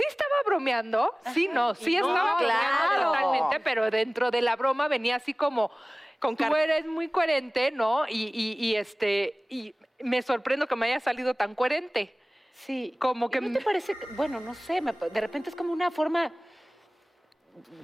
estaba bromeando, sí, no, sí No, estaba bromeando claro. totalmente, pero dentro de la broma venía así como, Con tú eres muy coherente, ¿no? Y, y- y, este, y me sorprendo que me haya salido tan coherente. Sí. Como que ¿Y ¿No te parece? que- Bueno, no sé, de repente es como una forma...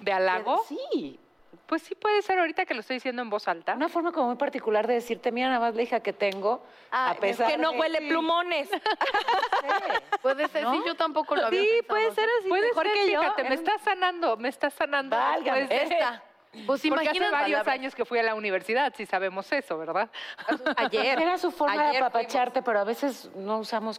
¿De halago? Sí, Pues sí puede ser ahorita que lo estoy diciendo en voz alta. una forma como muy particular de decirte, mira, nada más la hija que tengo, Ay, a es pesar Que no de- huele plumones. Puede ser, sí, yo tampoco lo había Sí, pensado. puede ser así. Puede mejor ser, que yo. fíjate, me está sanando, me está sanando. Válgame, de- Esta. Pues Porque hace imagínate. varios años que fui a la universidad, sí sabemos eso, ¿verdad? Ayer. Era su forma de apapacharte, pero a veces no usamos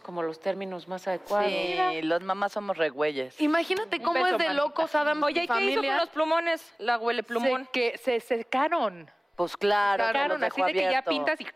como los términos más adecuados. Sí, los mamás somos regüeyes. Imagínate cómo beso, es de locos Adam Oye, y ¿y qué hizo con los plumones? La huele plumón. Se- que se secaron. Pues claro, que Secaron, los así de que ya pintas y...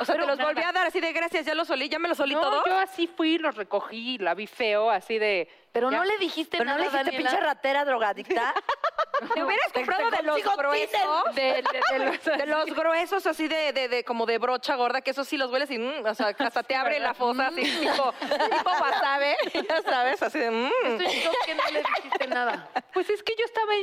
O sea, te los nada. volví a dar así de gracias, ya los solí, ya me los solí No, todos. yo así fui, los recogí, la vi feo, así de... Pero ya- no le dijiste Pero no nada, le dijiste Daniela. pinche ratera drogadicta. Te hubieras comprado de los gruesos. De, de- de los, De los gruesos así de, de, de como de brocha gorda, que eso sí los hueles y mm, o sea, hasta te abre la fosa así tipo, tipo wasabi, ya sabes, así de mm. Estoy en shock que no le dijiste nada. Pues es que yo estaba en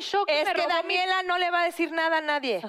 shock. Es que mi- Daniela no le va a decir nada a nadie.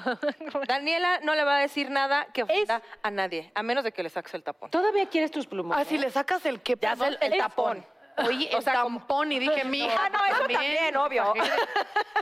Daniela no le va a decir nada que ofenda a nadie, a menos de que le saques el tapón. ¿Todavía quieres tus plumones? Ah, si le sacas el que el- el tapón. Oye, O el sea, tampón y dije, mi hija. Ah, no, eso también, obvio.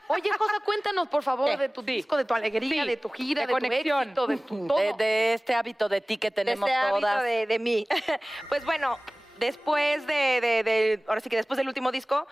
Oye, Josa, cuéntanos, por favor, ¿Qué? de tu Sí. disco, de tu alegría, Sí. de tu gira, De de, conexión. tu éxito, de tu todo. De, de este hábito de ti que de tenemos este hábito todas. de, de mí. pues bueno, después de, de- de- ahora sí que después del último disco,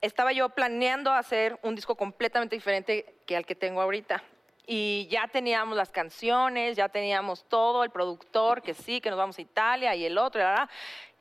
estaba yo planeando hacer un disco completamente diferente que al que tengo ahorita. Y ya teníamos las canciones, ya teníamos todo, el productor, que sí, que nos vamos a Italia y el otro, y, la.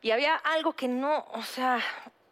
Y había algo que no, o sea,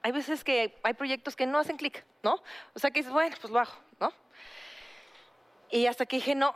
hay veces que hay proyectos que no hacen clic, ¿no? O sea, que dices, bueno, pues lo hago, ¿no? Y hasta que dije, no,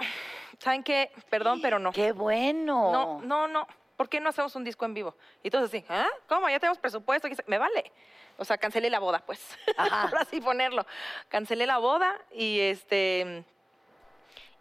¿saben qué? Perdón, pero no. ¡Qué bueno! No, no, no. ¿Por qué no hacemos un disco en vivo? Y todos así, ¿ah? ¿Cómo? Ya tenemos presupuesto. ¿Qué se- Me vale. O sea, cancelé la boda, pues. Por así ponerlo. Cancelé la boda y este.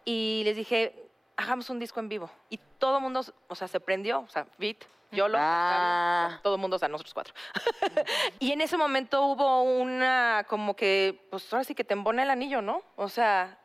Y les dije, hagamos un disco en vivo. Y todo el mundo, o sea, se prendió. O sea, Beat, Yolo, Ah. Todo el mundo, o sea, nosotros cuatro. y en ese momento hubo una, como que, pues ahora sí que te embona el anillo, ¿no? O sea,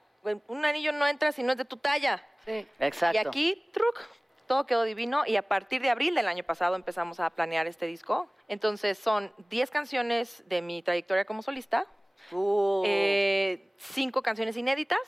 un anillo no entra si no es de tu talla. Exacto. Y aquí, truc, todo quedó divino y a partir de abril del año pasado empezamos a planear este disco. Entonces son 10 canciones de mi trayectoria como solista, Uh. eh, cinco canciones inéditas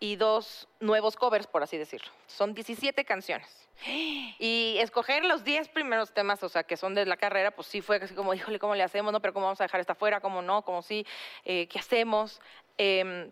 y dos nuevos covers, por así decirlo. Son 17 canciones. Y escoger los 10 primeros temas, o sea, que son de la carrera, pues sí fue así como, híjole, ¿cómo le hacemos? No, pero ¿cómo vamos a dejar esta fuera? ¿Cómo no? ¿Cómo sí? Eh, ¿Qué hacemos? Em,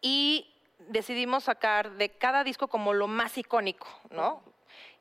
y decidimos sacar de cada disco como lo más icónico, ¿no?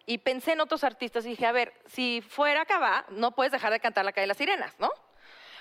Y pensé en otros artistas y dije, a ver, si fuera Cabá, no puedes dejar de cantar La calle de las sirenas, ¿no?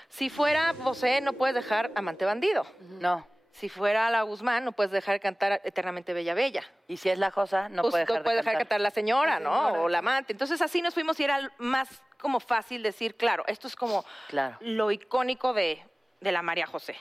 Si fuera Bosé, no puedes dejar Amante Bandido. No. Si fuera La Guzmán, no puedes dejar de cantar Eternamente Bella Bella. Y si es la Josa, no Pues puede dejar no puedes de dejar de cantar. cantar La Señora, La ¿no? O La Amante. Entonces así nos fuimos y era más como fácil decir, claro, esto es como Claro. lo icónico de, de la María José.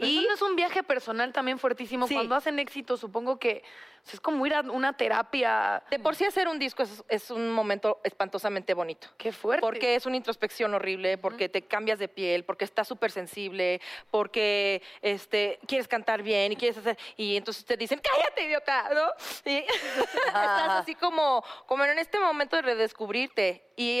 Y no es un viaje personal también fuertísimo. Sí. Cuando hacen éxito, supongo que o sea, es como ir a una terapia. De por sí hacer un disco es, es un momento espantosamente bonito. Qué fuerte. Porque es una introspección horrible, porque te cambias de piel, porque estás súper sensible, porque este, quieres cantar bien y quieres hacer... Y entonces te dicen, cállate, idiota, ¿no? Y estás así como, como en este momento de redescubrirte. Y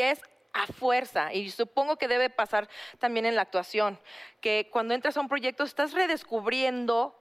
es a fuerza, y supongo que debe pasar también en la actuación, que cuando entras a un proyecto estás redescubriendo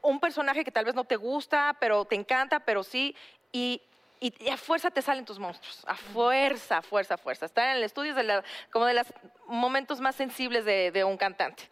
un personaje que tal vez no te gusta, pero te encanta, pero sí, y, y- y a fuerza te salen tus monstruos, a fuerza, a fuerza, a fuerza. Estar en el estudio es de la- como de los momentos más sensibles de, de un cantante.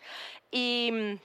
Y,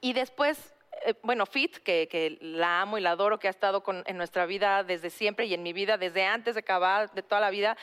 y después, eh, bueno, Fit, que, que la amo y la adoro, que ha estado con- en nuestra vida desde siempre y en mi vida desde antes de acabar, de toda la vida.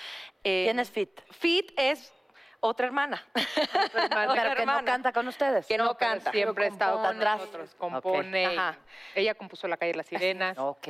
eh, ¿Quién es Fit? Fit es otra hermana. hermana. Otra Pero que no hermana. canta con ustedes. Que no, canta. Siempre ha estado con Atrás. nosotros. Compone. Ajá. Ella compuso La calle de las sirenas. Ok.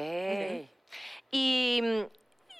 Y,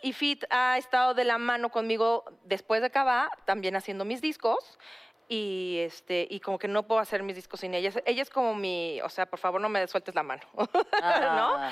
y Fit ha estado de la mano conmigo después de Cabá, también haciendo mis discos. Y, este, y como que no puedo hacer mis discos sin ella. Ella es como mi, o sea, por favor no me sueltes la mano, ¿no? Ah.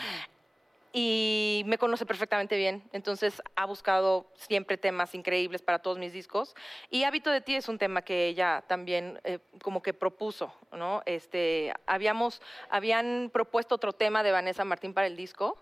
Y me conoce perfectamente bien, entonces ha buscado siempre temas increíbles para todos mis discos. Y Hábito de ti es un tema que ella también eh, como que propuso, ¿no? Este, habíamos, habían propuesto otro tema de Vanessa Martín para el disco.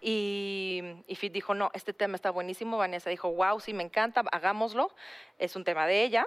Y, y Fit dijo, no, este tema está buenísimo. Vanessa dijo, wow, sí, me encanta, hagámoslo. Es un tema de ella.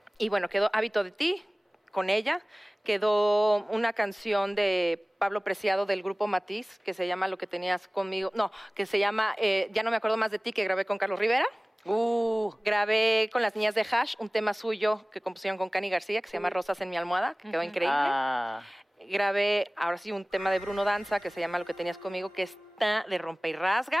Y bueno, quedó Hábito de ti con ella. Quedó una canción de Pablo Preciado del grupo Matiz, que se llama Lo que tenías conmigo. No, que se llama eh, Ya no me acuerdo más de ti, que grabé con Carlos Rivera. Uh, Grabé con las niñas de Hash un tema suyo que compusieron con Cani García, que se llama Rosas en mi almohada, que quedó increíble. ah. Grabé ahora sí un tema de Bruno Danza que se llama Lo que tenías conmigo, que está de rompe y rasga,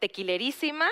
tequilerísima,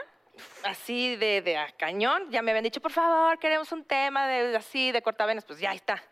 así de, de a cañón. Ya me habían dicho, por favor, queremos un tema de así, de cortavenas, pues ya está.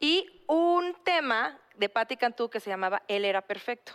Y un tema de Patti Cantú que se llamaba Él era perfecto,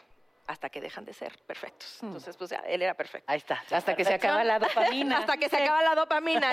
hasta que dejan de ser perfectos. Entonces, pues ya, él era perfecto. Ahí está. Hasta que se acaba la dopamina. Hasta que se acaba la dopamina.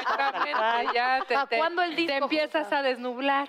Exactamente, ya te, ¿A te- cuándo el te disco, empiezas Josa? a desnublar.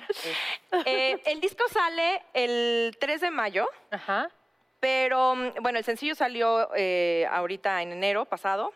Eh, el disco sale el 3 de mayo. Ajá. Pero mm, bueno, el sencillo salió eh, ahorita en enero pasado.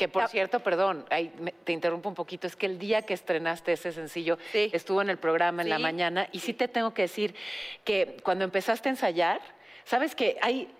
Que por cierto, perdón, me- te interrumpo un poquito, es que el día que estrenaste ese sencillo Sí. estuvo en el programa en la mañana y sí te tengo que decir que cuando empezaste a ensayar, sabes que hay,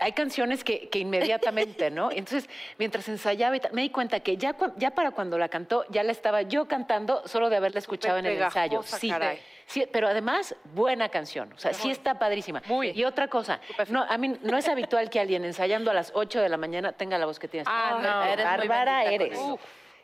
hay canciones que, que inmediatamente, ¿no? Entonces, mientras ensayaba y me di cuenta que ya, ya para cuando la cantó, ya la estaba yo cantando solo de haberla escuchado en el ensayo. Sí, caray. Sí, pero además, buena canción. O sea, sí está padrísima. Y otra cosa, no, a mí no es habitual que alguien ensayando a las 8 de la mañana tenga la voz que tienes. Ah, no. Muy bárbara eres.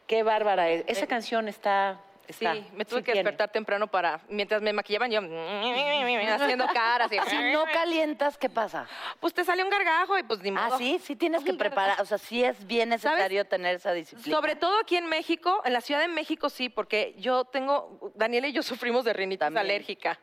Qué bárbara eres. Esa canción está Sí, me tuve que despertar temprano para, mientras me maquillaban yo haciendo caras. Y, Si no calientas, ¿qué pasa? Pues te sale un gargajo y pues ni modo. Ah, sí, sí tienes que preparar, o sea, sí es bien necesario tener esa disciplina. Sobre todo aquí en México, en la Ciudad de México sí, porque yo tengo, Daniela y yo sufrimos de rinitis alérgica.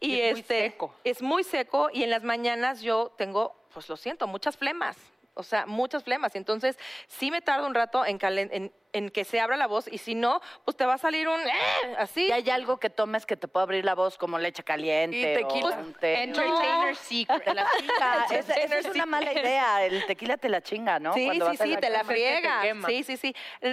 Y, Y es muy este, seco. Es muy seco y en las mañanas yo tengo, pues lo siento, muchas flemas. O sea, muchas flemas. Entonces, sí me tarda un rato en, calen- en, en que se abra la voz y si no, pues te va a salir un "Eh", así. ¿Y hay algo que tomes que te pueda abrir la voz como leche caliente? Y tequila. o un té? Entertainer secret. Te la chinga. Esa- esa es una mala secret. idea. El tequila te la chinga, ¿no? Sí, Cuando sí, vas a sí, te la friega. Sí, sí, sí. En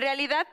realidad,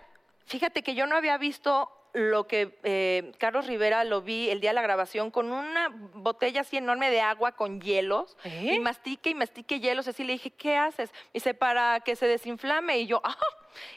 fíjate que yo no había visto lo que eh, Carlos Rivera lo vi el día de la grabación con una botella así enorme de agua con hielos y mastique y mastique hielos. Así le dije, ¿qué haces? Me dice, para que se desinflame. Y yo, ¡ah!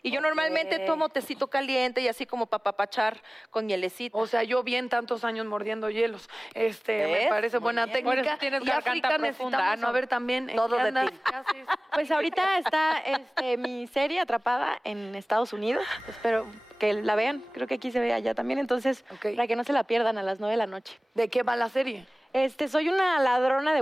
Y yo normalmente tomo tecito caliente y así como para papachar con mielecito. O sea, yo bien tantos años mordiendo hielos. Este, me parece Muy buena bien. técnica. Por eso tienes y África profunda, necesitamos ¿no? saber también Todo de ti. Pues ahorita está este, mi serie atrapada en Estados Unidos. Espero que la vean. Creo que aquí se ve allá también. Entonces, para que no se la pierdan a las nueve de la noche. ¿De qué va la serie? Este, soy una ladrona de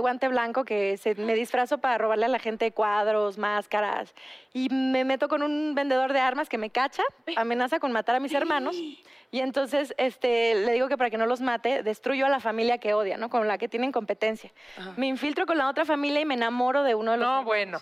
guante blanco que se, me disfrazo para robarle a la gente cuadros, máscaras. Y me meto con un vendedor de armas que me cacha, amenaza con matar a mis hermanos. Y entonces este, le digo que para que no los mate, destruyo a la familia que odia, ¿no? Con la que tienen competencia. Me infiltro con la otra familia y me enamoro de uno de los. No, hermanos. bueno.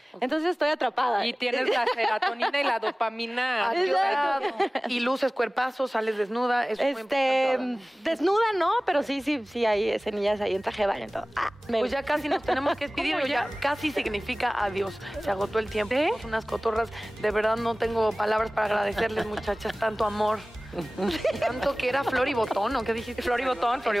Entonces estoy atrapada. Y tienes la serotonina y la dopamina. Y luces cuerpazos, sales desnuda. Eso es muy Este, importante. desnuda no, pero sí, sí, sí, hay escenillas ahí en traje de baño y todo. Ah, me Pues ya casi nos tenemos que despedir. ¿Cómo Ya casi significa adiós. Se agotó el tiempo. Somos unas cotorras. De verdad no tengo palabras para agradecerles, muchachas, tanto amor. Tanto que era flor y botón, ¿o qué dijiste? Flor y botón, flor y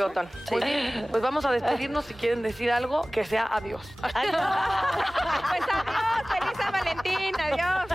botón. Muy bien. Pues vamos a despedirnos. Si quieren decir algo, que sea adiós. Pues adiós, feliz San Valentín, adiós.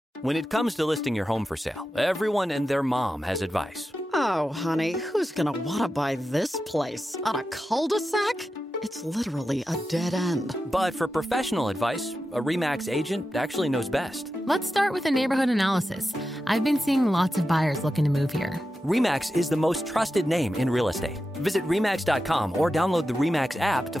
When it comes to listing your home for sale, everyone and their mom has advice. Oh, honey, who's gonna wanna buy this place? On a cul-de-sac? It's literally a dead end. But for professional advice, a REMAX agent actually knows best. Let's start with a neighborhood analysis. I've been seeing lots of buyers looking to move here. REMAX is the most trusted name in real estate. Visit REMAX.com or download the REMAX app to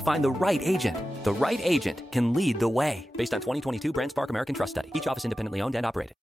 find the right agent. The right agent can lead the way. Based on 2022 BrandSpark American Trust Study. Each office independently owned and operated.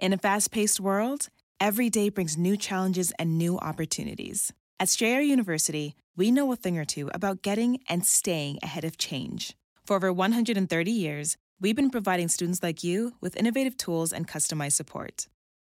In a fast paced world, every day brings new challenges and new opportunities. At Strayer University, we know a thing or two about getting and staying ahead of change. For over 130 years, we've been providing students like you with innovative tools and customized support